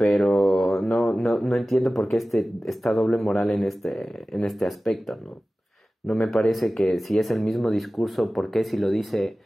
Pero no, no, no entiendo por qué este, esta doble moral en este, en este aspecto, ¿no? No me parece que si es el mismo discurso, ¿por qué si lo dice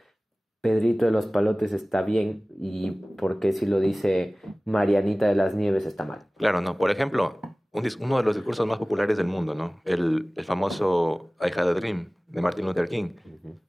Pedrito de los Palotes está bien y por qué si lo dice Marianita de las Nieves está mal? Claro, no. Por ejemplo, un, uno de los discursos más populares del mundo, ¿no? El, el famoso I Had a Dream de Martin Luther King. Uh -huh.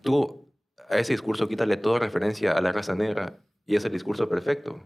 Tú a ese discurso quítale toda referencia a la raza negra y es el discurso perfecto.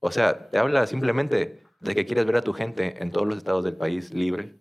O sea, te habla simplemente de que quieres ver a tu gente en todos los estados del país libre,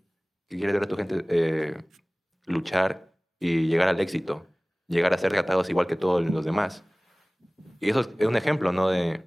que quieres ver a tu gente eh, luchar y llegar al éxito, llegar a ser tratados igual que todos los demás. Y eso es un ejemplo, ¿no? De,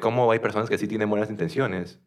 cómo hay personas que sí tienen buenas intenciones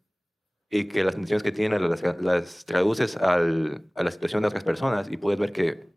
y que las intenciones que tienen las, traduces a la situación de otras personas y puedes ver que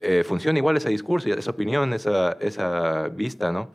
eh, funciona igual ese discurso, esa opinión, esa, esa vista, ¿no?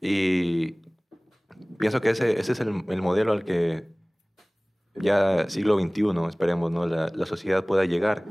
Y pienso que ese, ese es el, el, modelo al que ya siglo XXI, esperemos, ¿no? La, la, sociedad pueda llegar.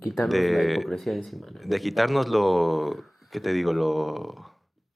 Quitarnos la hipocresía encima, ¿no? de quitarnos lo, ¿qué te digo? Lo,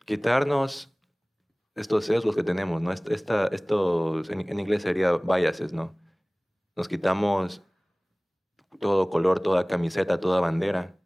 quitarnos estos sesgos que tenemos, ¿no? Est- Esta, estos, en, en inglés sería biases, ¿no? Nos quitamos todo color, toda camiseta, toda bandera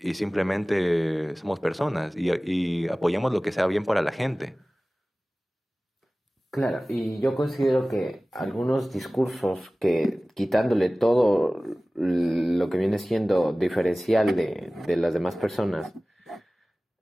y simplemente somos personas y, y apoyamos lo que sea bien para la gente. Claro, y yo considero que algunos discursos que quitándole todo lo que viene siendo diferencial de, de las demás personas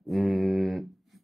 mm,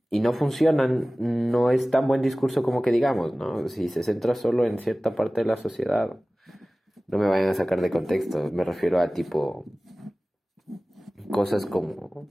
y no funcionan, no es tan buen discurso como que digamos, ¿no? Si se centra solo en cierta parte de la sociedad, no me vayan a sacar de contexto, me refiero a tipo cosas como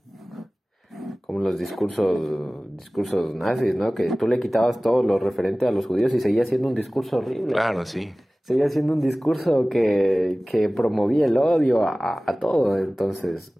como los discursos discursos nazis, ¿no? Que tú le quitabas todo lo referente a los judíos y seguía siendo un discurso horrible. Claro, sí. Seguía siendo un discurso que, que promovía el odio a, todo, entonces.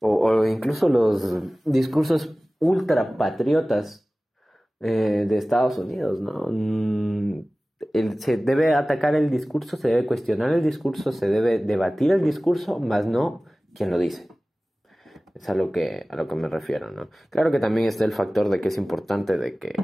O, o incluso los discursos ultrapatriotas eh, de Estados Unidos, ¿no? Mm, el- se debe atacar el discurso, se debe cuestionar el discurso, se debe debatir el discurso, más no quien lo dice. Es a lo que, a lo que me refiero, ¿no? Claro que también está el factor de que es importante de que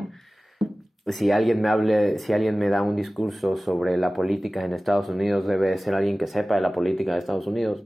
si alguien me hable, si alguien me da un discurso sobre la política en Estados Unidos, debe ser alguien que sepa de la política de Estados Unidos.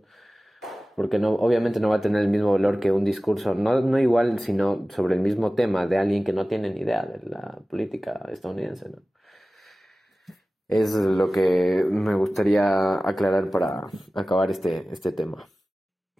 Porque no, obviamente no va a tener el mismo valor que un discurso, no, no igual, sino sobre el mismo tema de alguien que no tiene ni idea de la política estadounidense, ¿no? Es lo que me gustaría aclarar para acabar este, este tema.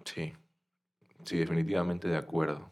Sí, sí, definitivamente de acuerdo.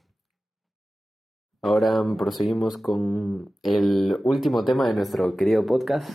Ahora proseguimos con el último tema de nuestro querido podcast,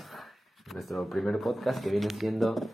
nuestro primer podcast que viene siendo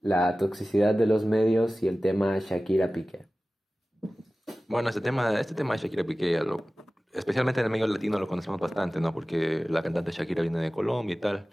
la toxicidad de los medios y el tema Shakira Piqué. Bueno, este tema, este tema de Shakira Piqué, lo- especialmente en el medio latino lo conocemos bastante, ¿no? Porque la cantante Shakira viene de Colombia y tal.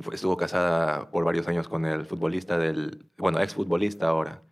Fue- estuvo casada por varios años con el futbolista del, bueno, exfutbolista ahora,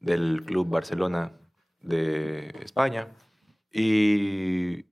del Club Barcelona de España. Y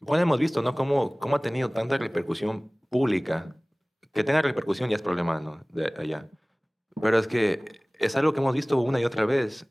bueno, hemos visto, ¿no? Cómo, cómo ha tenido tanta repercusión pública. Que tenga repercusión ya es problema, ¿no? De allá. Pero es que es algo que hemos visto una y otra vez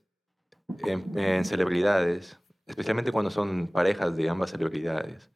en, en celebridades, especialmente cuando son parejas de ambas celebridades,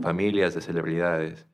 familias de celebridades,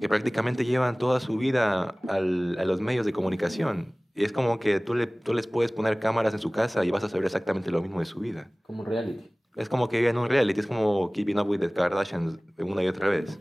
que prácticamente llevan toda su vida al- a los medios de comunicación. Y es como que tú, le, tú les puedes poner cámaras en su casa y vas a saber exactamente lo mismo de su vida. Como un reality. Es como que viven un reality, es como Keeping Up with the Kardashians una y otra vez.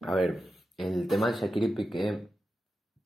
A ver, el tema de Shakira y Piqué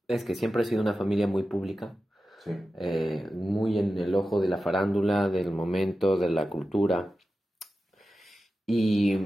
es que siempre ha sido una familia muy pública, Sí. eh, muy en el ojo de la farándula, del momento, de la cultura. Y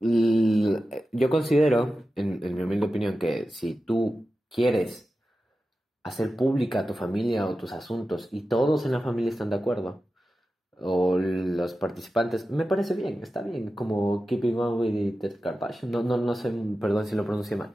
yo considero, en, en mi humilde opinión, que si tú quieres hacer pública tu familia o tus asuntos y todos en la familia están de acuerdo, o los participantes, me parece bien, está bien, como Keeping Up with the Kardashian, no, no, no sé, perdón si lo pronuncié mal.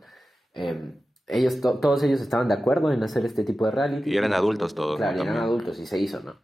Eh, ellos, to- todos ellos estaban de acuerdo en hacer este tipo de reality. Y eran adultos todos. ¿no? Claro, y eran También. adultos y se hizo, ¿no?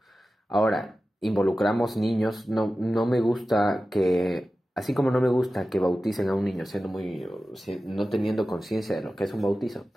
Ahora, involucramos niños, no, no me gusta que, así como no me gusta que bauticen a un niño siendo muy, no teniendo conciencia de lo que es un bautizo,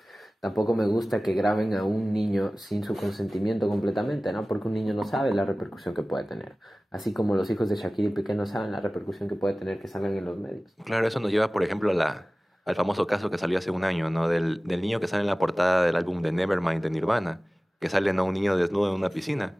tampoco me gusta que graben a un niño sin su consentimiento completamente, ¿no? Porque un niño no sabe la repercusión que puede tener. Así como los hijos de Shakira y Piqué no saben la repercusión que puede tener que salgan en los medios. Claro, eso nos lleva, por ejemplo, a la, al famoso caso que salió hace un año, ¿no? Del, del niño que sale en la portada del álbum de Nevermind de Nirvana, que sale ¿no? un niño desnudo en una piscina,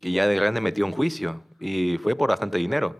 y ya de grande metió un juicio, y fue por bastante dinero.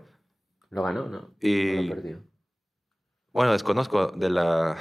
Lo ganó, ¿no? Y- lo perdió. Bueno, desconozco de la,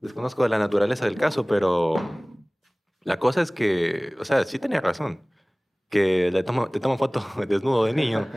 desconozco de la naturaleza del caso, pero la cosa es que, o sea, sí tenía razón, que le tomo, te tomo foto desnudo de niño.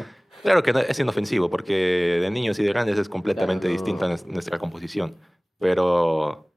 Claro que no- es inofensivo, porque de niños y de grandes es completamente Claro, distinta nues- nuestra composición. Pero,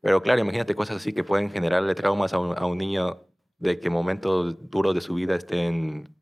pero claro, imagínate cosas así que pueden generarle traumas a un, a un niño de que momentos duros de su vida estén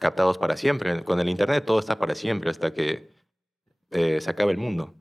captados para siempre. Con el Internet todo está para siempre hasta que eh, se acabe el mundo.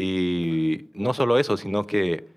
Y no solo eso, sino que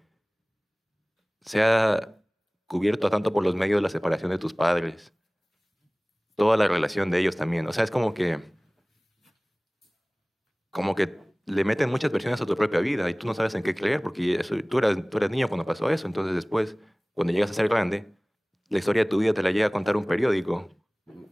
se ha cubierto tanto por los medios de la separación de tus padres, toda la relación de ellos también. O sea, es como que, como que le meten muchas versiones a tu propia vida y tú no sabes en qué creer porque eso- tú, eras, tú eras niño cuando pasó eso. Entonces después cuando llegas a ser grande, la historia de tu vida te la llega a contar un periódico.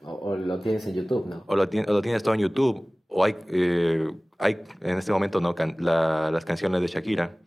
O, o lo tienes en YouTube, ¿no? O lo, o lo tienes todo en YouTube. O hay, eh, hay en este momento no can- la- las canciones de Shakira,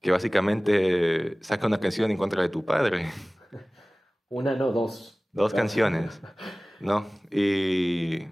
que básicamente saca una canción en contra de tu padre. Una, no, dos. Dos canciones, ¿no? Y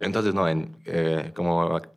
entonces, no, en, eh, como ac-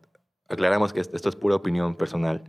aclaramos que esto es pura opinión personal,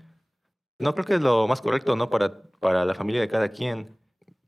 no creo que es lo más correcto, ¿no? Para, para la familia de cada quien,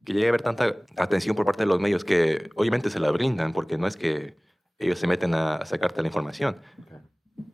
que llegue a haber tanta atención por parte de los medios que obviamente se la brindan, porque no es que ellos se meten a, a sacarte la información,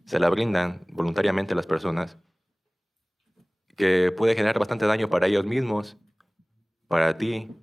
se la brindan voluntariamente las personas, que puede generar bastante daño para ellos mismos, para ti,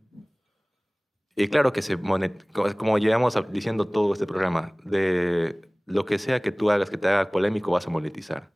y claro que se monet- como- llevamos a- diciendo todo este programa, de lo que sea que tú hagas que te haga polémico vas a monetizar.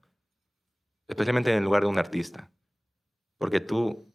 Especialmente en el lugar de un artista. Porque tú,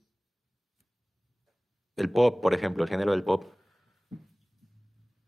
el pop, por ejemplo, el género del pop,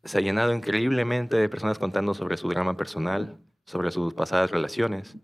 se ha llenado increíblemente de personas contando sobre su drama personal, sobre sus pasadas relaciones.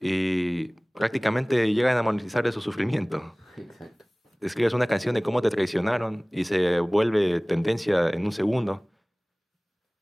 Y prácticamente llegan a monetizar de su sufrimiento Exacto. escribes una canción de cómo te traicionaron y se vuelve tendencia en un segundo,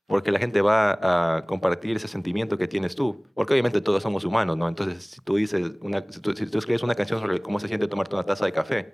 porque la gente va a compartir ese sentimiento que tienes tú, porque obviamente todos somos humanos, ¿no? Entonces, si tú dices, una, si, tú, si tú escribes una canción sobre cómo se siente tomarte una taza de café,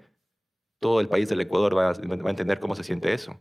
todo el país del Ecuador va va a entender cómo se siente eso.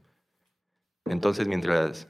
Entonces, mientras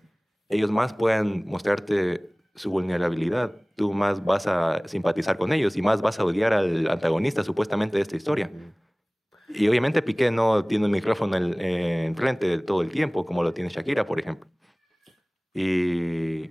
ellos más puedan mostrarte su vulnerabilidad, tú más vas a simpatizar con ellos y más vas a odiar al antagonista supuestamente de esta historia. Y obviamente Piqué no tiene un micrófono en, enfrente todo el tiempo, como lo tiene Shakira, por ejemplo. Y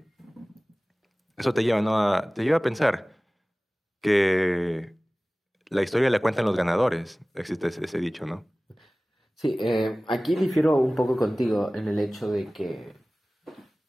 eso te lleva, ¿no? a, te lleva a pensar que la historia la cuentan los ganadores. Existe ese dicho, ¿no? Sí, eh, aquí difiero un poco contigo en el hecho de que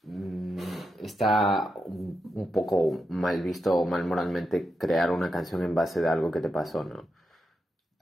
mm, está un, poco mal visto o mal moralmente crear una canción en base de algo que te pasó, ¿no?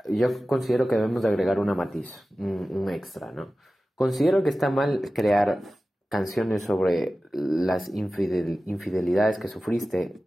Yo considero que debemos de agregar una matiz, un, extra, ¿no? Considero que está mal crear canciones sobre las infidel- infidelidades que sufriste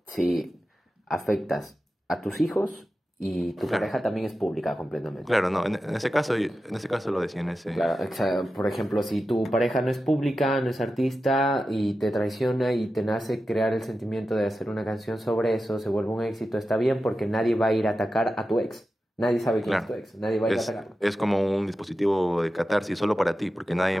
si afectas a tus hijos y tu Claro. pareja también es pública completamente. Claro, no. En, en ese caso, en ese caso lo decía en ese. Claro, o sea, por ejemplo, si tu pareja no es pública, no es artista y te traiciona y te nace crear el sentimiento de hacer una canción sobre eso, se vuelve un éxito, está bien porque nadie va a ir a atacar a tu ex. Nadie sabe quién Claro. es tu ex, nadie va a ir a Es, atacarlo. es como un dispositivo de catarsis solo para ti, porque nadie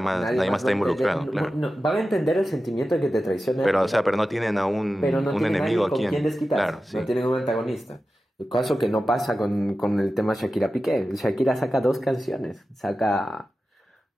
más, nadie, más está a entender- involucrado, no- claro. no, van a entender el sentimiento de que te traiciona. Pero, o sea, pero no tienen a un, pero no un tienen enemigo nadie a quien. quien desquitarse, Claro, sí. no tienen un antagonista. Caso que no pasa con, con el tema Shakira Piqué. Shakira saca dos canciones, saca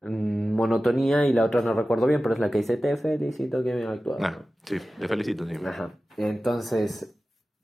mm, Monotonía y la otra no recuerdo bien, pero es la que dice Te felicito que me actuado. Ah, sí, te felicito, sí. Ajá. Entonces,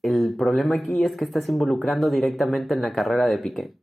el problema aquí es que estás involucrando directamente en la carrera de Piqué.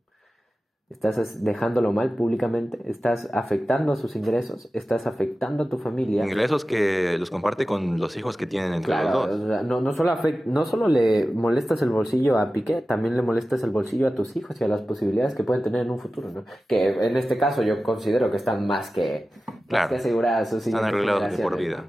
Estás dejándolo mal públicamente, estás afectando a sus ingresos, estás afectando a tu familia. Ingresos que los comparte con los hijos que tienen entre Claro, los dos. no, no, solo afec- no solo le molestas el bolsillo a Piqué, también le molestas el bolsillo a tus hijos y a las posibilidades que pueden tener en un futuro, ¿no? Que en este caso yo considero que están más que, más Claro. que aseguradas sus Están arreglados de por vida.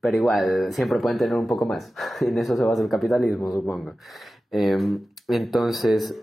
Pero igual, siempre pueden tener un poco más. En eso se basa el capitalismo, supongo. Em, entonces,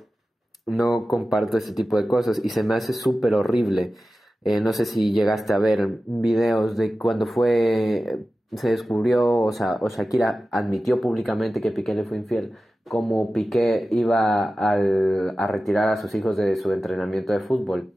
no comparto ese tipo de cosas y se me hace súper horrible. Eh, no sé si llegaste a ver videos de cuando fue, se descubrió, o sea, o Shakira admitió públicamente que Piqué le fue infiel, como Piqué iba al- a retirar a sus hijos de su entrenamiento de fútbol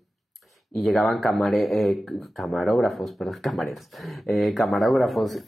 y llegaban camare- eh, camarógrafos, perdón, camareros, eh, camarógrafos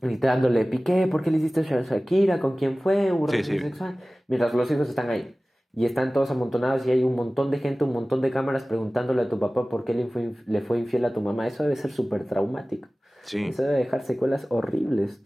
gritándole, Piqué, ¿por qué le hiciste a Shakira? ¿Con quién fue? ¿Hubo Sí, relación sí. sexual? Mientras los hijos están ahí. Y están todos amontonados y hay un montón de gente, un montón de cámaras preguntándole a tu papá por qué le fue, le fue infiel a tu mamá. Eso debe ser súper traumático. Sí. Eso debe dejar secuelas horribles.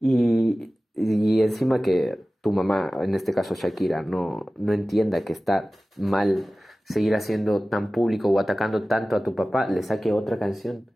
Y, y encima que tu mamá, en este caso Shakira, no, no entienda que está mal seguir haciendo tan público o atacando tanto a tu papá, le saque otra canción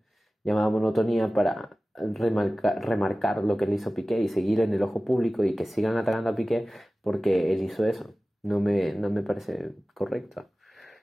llamada Monotonía para remarcar, remarcar lo que le hizo Piqué y seguir en el ojo público y que sigan atacando a Piqué porque él hizo eso. No me, no me parece correcto.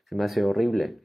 Se me hace horrible.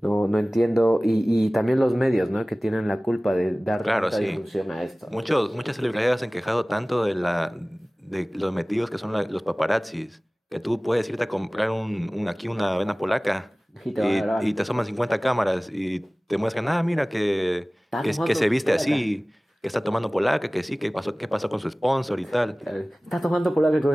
No, no entiendo. Y, y también los medios, ¿no? Que tienen la culpa de dar Claro, tanta sí. difusión a esto. Muchos, muchas celebridades se han quejado tanto de, la, de los metidos que son la- los paparazzis, que tú puedes irte a comprar un, un- aquí una avena polaca Y te y, y te asoman 50 cámaras y te muestran, ah, mira que, que, se viste polaca". así, que está tomando polaca, que sí, que pasó, qué pasó con su sponsor y tal. Está tomando polaca con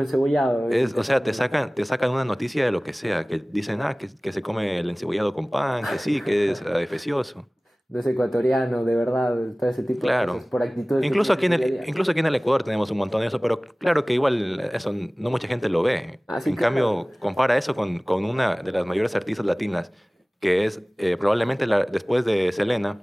el cebollado. Es, o sea, te sacan, te sacan una noticia de lo que sea, que dicen, ah, que, que se come el encebollado con pan, que sí, que es adefesioso. No es ecuatoriano, de verdad, todo ese tipo Claro. de cosas. Por actitudes. Incluso aquí, en el, incluso aquí en el Ecuador tenemos un montón de eso, pero claro que igual eso no mucha gente lo ve. Ah, sí, en claro. cambio, compara eso con, con una de las mayores artistas latinas, que es eh, probablemente la- después de Selena,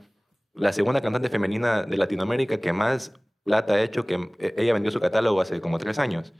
la segunda cantante femenina de Latinoamérica que más plata ha hecho, que eh, ella vendió su catálogo hace como tres años.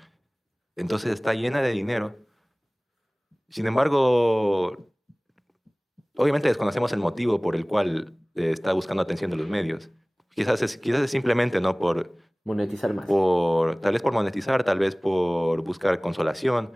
Entonces está llena de dinero. Sin embargo, obviamente desconocemos el motivo por el cual eh, está buscando atención de los medios. Quizás es, quizás es simplemente no por, Monetizar más. por, tal vez por monetizar, tal vez por buscar consolación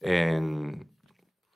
en,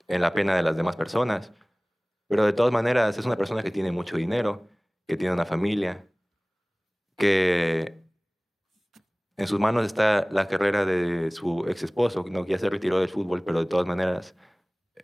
en la pena de las demás personas. Pero de todas maneras es una persona que tiene mucho dinero, que tiene una familia, que en sus manos está la carrera de su ex esposo, ¿no? que ya se retiró del fútbol, pero de todas maneras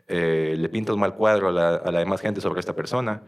eh, le pinta un mal cuadro a la, demás gente sobre esta persona,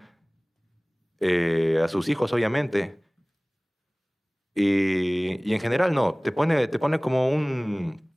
eh, a sus hijos obviamente, y, y en general no, te pone, te pone como un...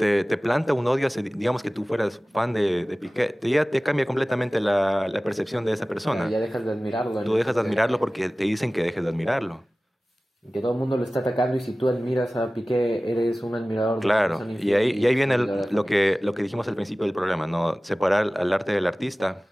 Te, te planta un odio, digamos que tú fueras fan de, de Piqué, te, ya te cambia completamente la, la percepción de esa persona. Ya dejas de admirarlo. Tú ¿no? dejas de admirarlo porque te dicen que dejes de admirarlo. Que todo el mundo lo está atacando y si tú admiras a Piqué, eres un admirador. de Claro, persona y ahí, y ahí viene el- lo, que, lo que dijimos al principio del programa, ¿no? Separar al arte del artista.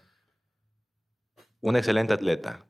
Un excelente atleta,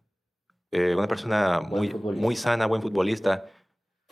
eh, una persona Buen muy, futbolista. muy sana, buen futbolista,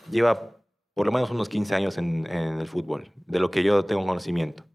lleva por lo menos unos 15 años en, en el fútbol, de lo que yo tengo conocimiento.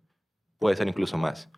Puede ser incluso más.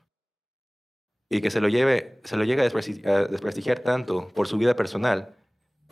Y que se lo lleve, se lo llega a despresti- a desprestigiar tanto por su vida personal,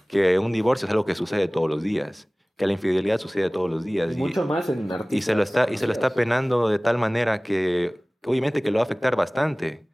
que un divorcio es algo que sucede todos los días, que la infidelidad sucede todos los días. Y y- mucho más en artistas. y se lo está y se lo está penando de tal manera que obviamente que lo va a afectar bastante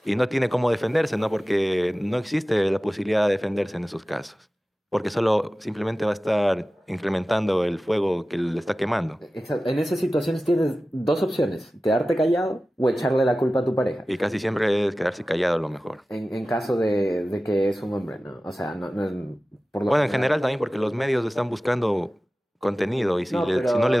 y no tiene cómo defenderse no porque no existe la posibilidad de defenderse en esos casos porque solo simplemente va a estar incrementando el fuego que le está quemando. En esas situaciones tienes dos opciones: quedarte callado o echarle la culpa a tu pareja. y casi siempre es quedarse callado lo mejor En, en caso de, de que es un hombre, ¿no? O sea, no, no- por lo bueno en general también porque los medios están buscando contenido y si, No, le- pero- si no les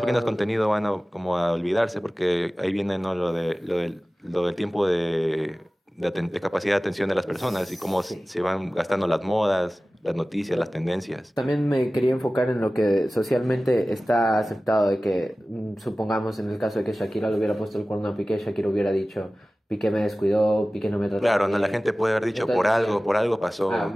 brindas contenido van a como a olvidarse porque ahí viene ¿no? lo, de, lo, del, lo del tiempo de, de, aten- de capacidad de atención de las personas y cómo Sí. se van gastando las modas, las noticias, las tendencias. También me quería enfocar en lo que socialmente está aceptado de que, mm, supongamos en el caso de que Shakira le hubiera puesto el cuerno a Piqué, Shakira hubiera dicho, Piqué me descuidó, Piqué no me trató Claro, no, la bien". gente puede haber dicho Entonces, por algo, por algo pasó. Ah,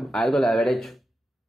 algo le haber hecho.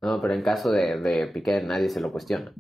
No, pero en caso de, de Piqué nadie se lo cuestiona.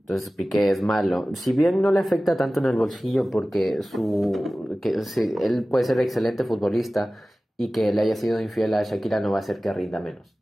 Entonces Piqué es malo. Si bien no le afecta tanto en el bolsillo porque su que sí, él puede ser excelente futbolista y que le haya sido infiel a Shakira no va a hacer que rinda menos.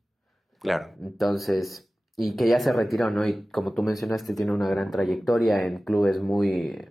Claro, Entonces, y que ya se retiró, ¿no? Y como tú mencionaste, tiene una gran trayectoria en clubes muy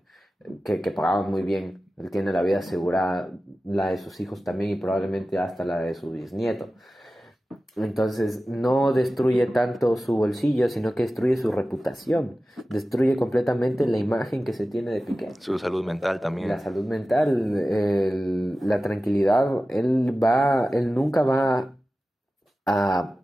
que, que pagaban muy bien. Él tiene la vida asegurada, la de sus hijos también y probablemente hasta la de su bisnieto. Entonces, no destruye tanto su bolsillo, sino que destruye su reputación. Destruye completamente la imagen que se tiene de Piqué. su salud mental también. La salud mental, el- la tranquilidad, él va, él nunca va a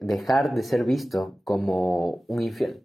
dejar de ser visto como un infiel.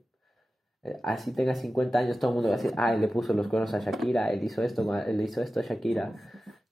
Eh, Así tenga 50 años, todo el mundo va a decir, ah, él le puso los cuernos a Shakira, él hizo esto, él hizo esto a Shakira.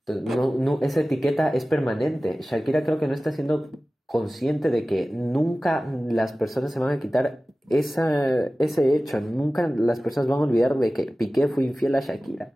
No, no, esa etiqueta es permanente. Shakira creo que no está siendo consciente de que nunca las personas se van a quitar esa, ese hecho, nunca las personas van a olvidar de que Piqué fue infiel a Shakira.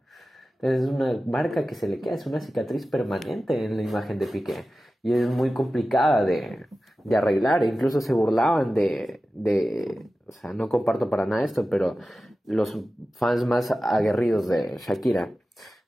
Entonces es una marca que se le queda, es una cicatriz permanente en la imagen de Piqué. Y es muy complicada de, de arreglar. E incluso se burlaban de, de, o sea, no comparto para nada esto, pero los fans más aguerridos de Shakira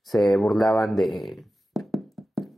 se burlaban de,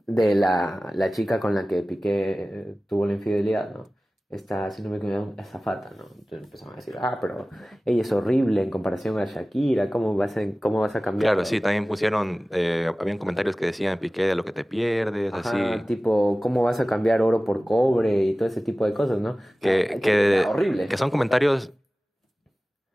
de la, la chica con la que Piqué tuvo la infidelidad, ¿no? Esta, si no me equivoco, azafata, ¿no? Entonces empezaron a decir, ah, pero ella es horrible en comparación a Shakira, ¿cómo vas a, cómo vas a cambiar? Claro, sí, también pusieron, eh, habían comentarios que decían Piqué de lo que te pierdes, Ajá, así. tipo, ¿cómo vas a cambiar oro por cobre y todo ese tipo de cosas, ¿no? Que, que, horrible. que son comentarios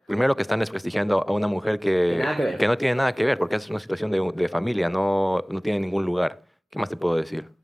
Primero que están desprestigiando a una mujer que, que no tiene nada que ver, porque es una situación de, de familia, no, no tiene ningún lugar. ¿Qué más te puedo decir?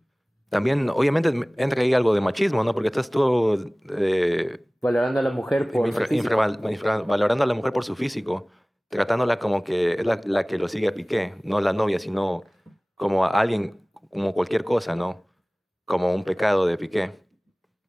También, obviamente, entra ahí algo de machismo, ¿no? Porque estás tú eh, Valorando a la mujer por infra- su físico. infravalorando a la mujer por su físico, tratándola como que es la, la que lo sigue a Piqué, no la novia, sino como a alguien, como cualquier cosa, ¿no? Como un pecado de Piqué.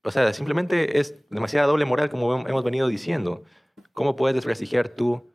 O sea, simplemente es demasiada doble moral, como hem- hemos venido diciendo. ¿Cómo puedes desprestigiar tú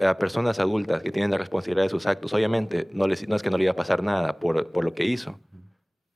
a personas adultas que tienen la responsabilidad de sus actos? Obviamente, no, les, no es que no le iba a pasar nada por, por lo que hizo,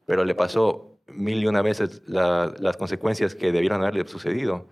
pero le pasó mil y una veces la- las consecuencias que debieron haberle sucedido.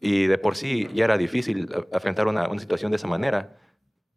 Y de por sí ya era difícil afrontar una, una situación de esa manera.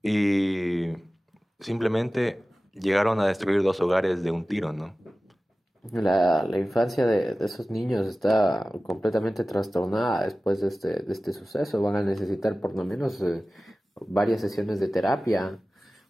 Y simplemente llegaron a destruir dos hogares de un tiro, ¿no? La, la infancia de, de esos niños está completamente trastornada después de este, de este suceso. Van a necesitar por lo menos eh, varias sesiones de terapia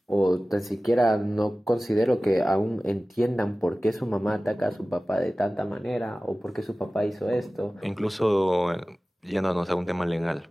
o tan siquiera no considero que aún entiendan por qué su mamá ataca a su papá de tanta manera o por qué su papá hizo esto. Incluso eh, yéndonos a un tema legal.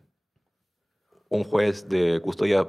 Un juez de custodia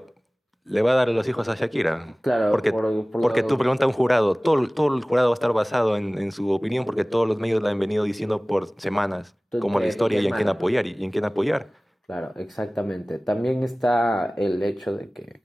le va a dar a los hijos a Shakira. Claro, Porque, por- por porque lo- tú preguntas a un jurado, todo, todo el jurado va a estar basado en, en su opinión porque todos los medios la han venido diciendo por semanas, como la te- historia y en quién apoyar y, y en quién apoyar. Claro, exactamente. También está el hecho de que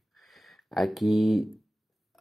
aquí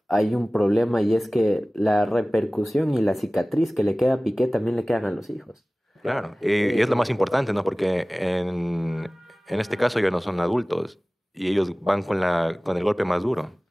hay un problema y es que la repercusión y la cicatriz que le queda a Piqué también le quedan a los hijos. Claro, y, y es lo más importante, ¿no? Porque en, en este caso ya no son adultos y ellos van con, la, con el golpe más duro.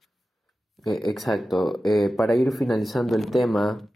Eh, Exacto. Eh, para ir finalizando el tema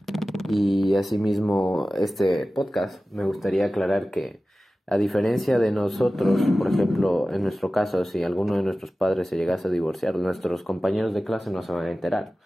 y asimismo este podcast, me gustaría aclarar que a diferencia de nosotros, por ejemplo, en nuestro caso, si alguno de nuestros padres se llegase a divorciar, nuestros compañeros de clase no se van a enterar.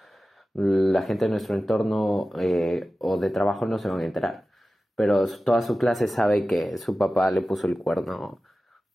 La gente de nuestro entorno eh, o de trabajo no se van a enterar. Pero toda su clase sabe que su papá le puso el cuerno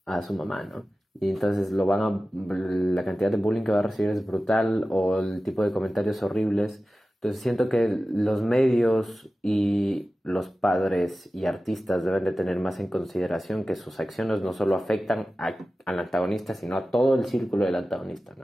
a su mamá, ¿no? Y entonces lo van a, la cantidad de bullying que va a recibir es brutal o el tipo de comentarios horribles. Entonces siento que los medios y los padres y artistas deben de tener más en consideración que sus acciones no solo afectan a- al antagonista, sino a todo el círculo del antagonista,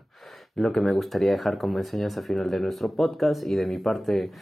lo que me gustaría dejar como enseñanza final de nuestro podcast y de mi parte,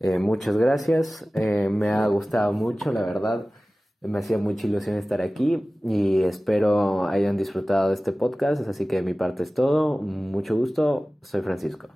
eh, muchas gracias. Eh, me ha gustado mucho, la verdad. Me hacía mucha ilusión estar aquí y espero hayan disfrutado de este podcast. Así que de mi parte es todo. Mucho gusto. Soy Francisco.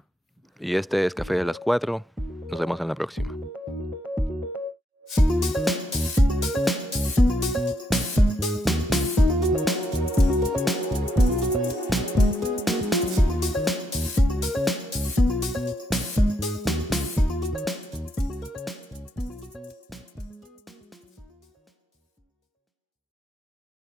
Y este es Café de las 4. Nos vemos en la próxima.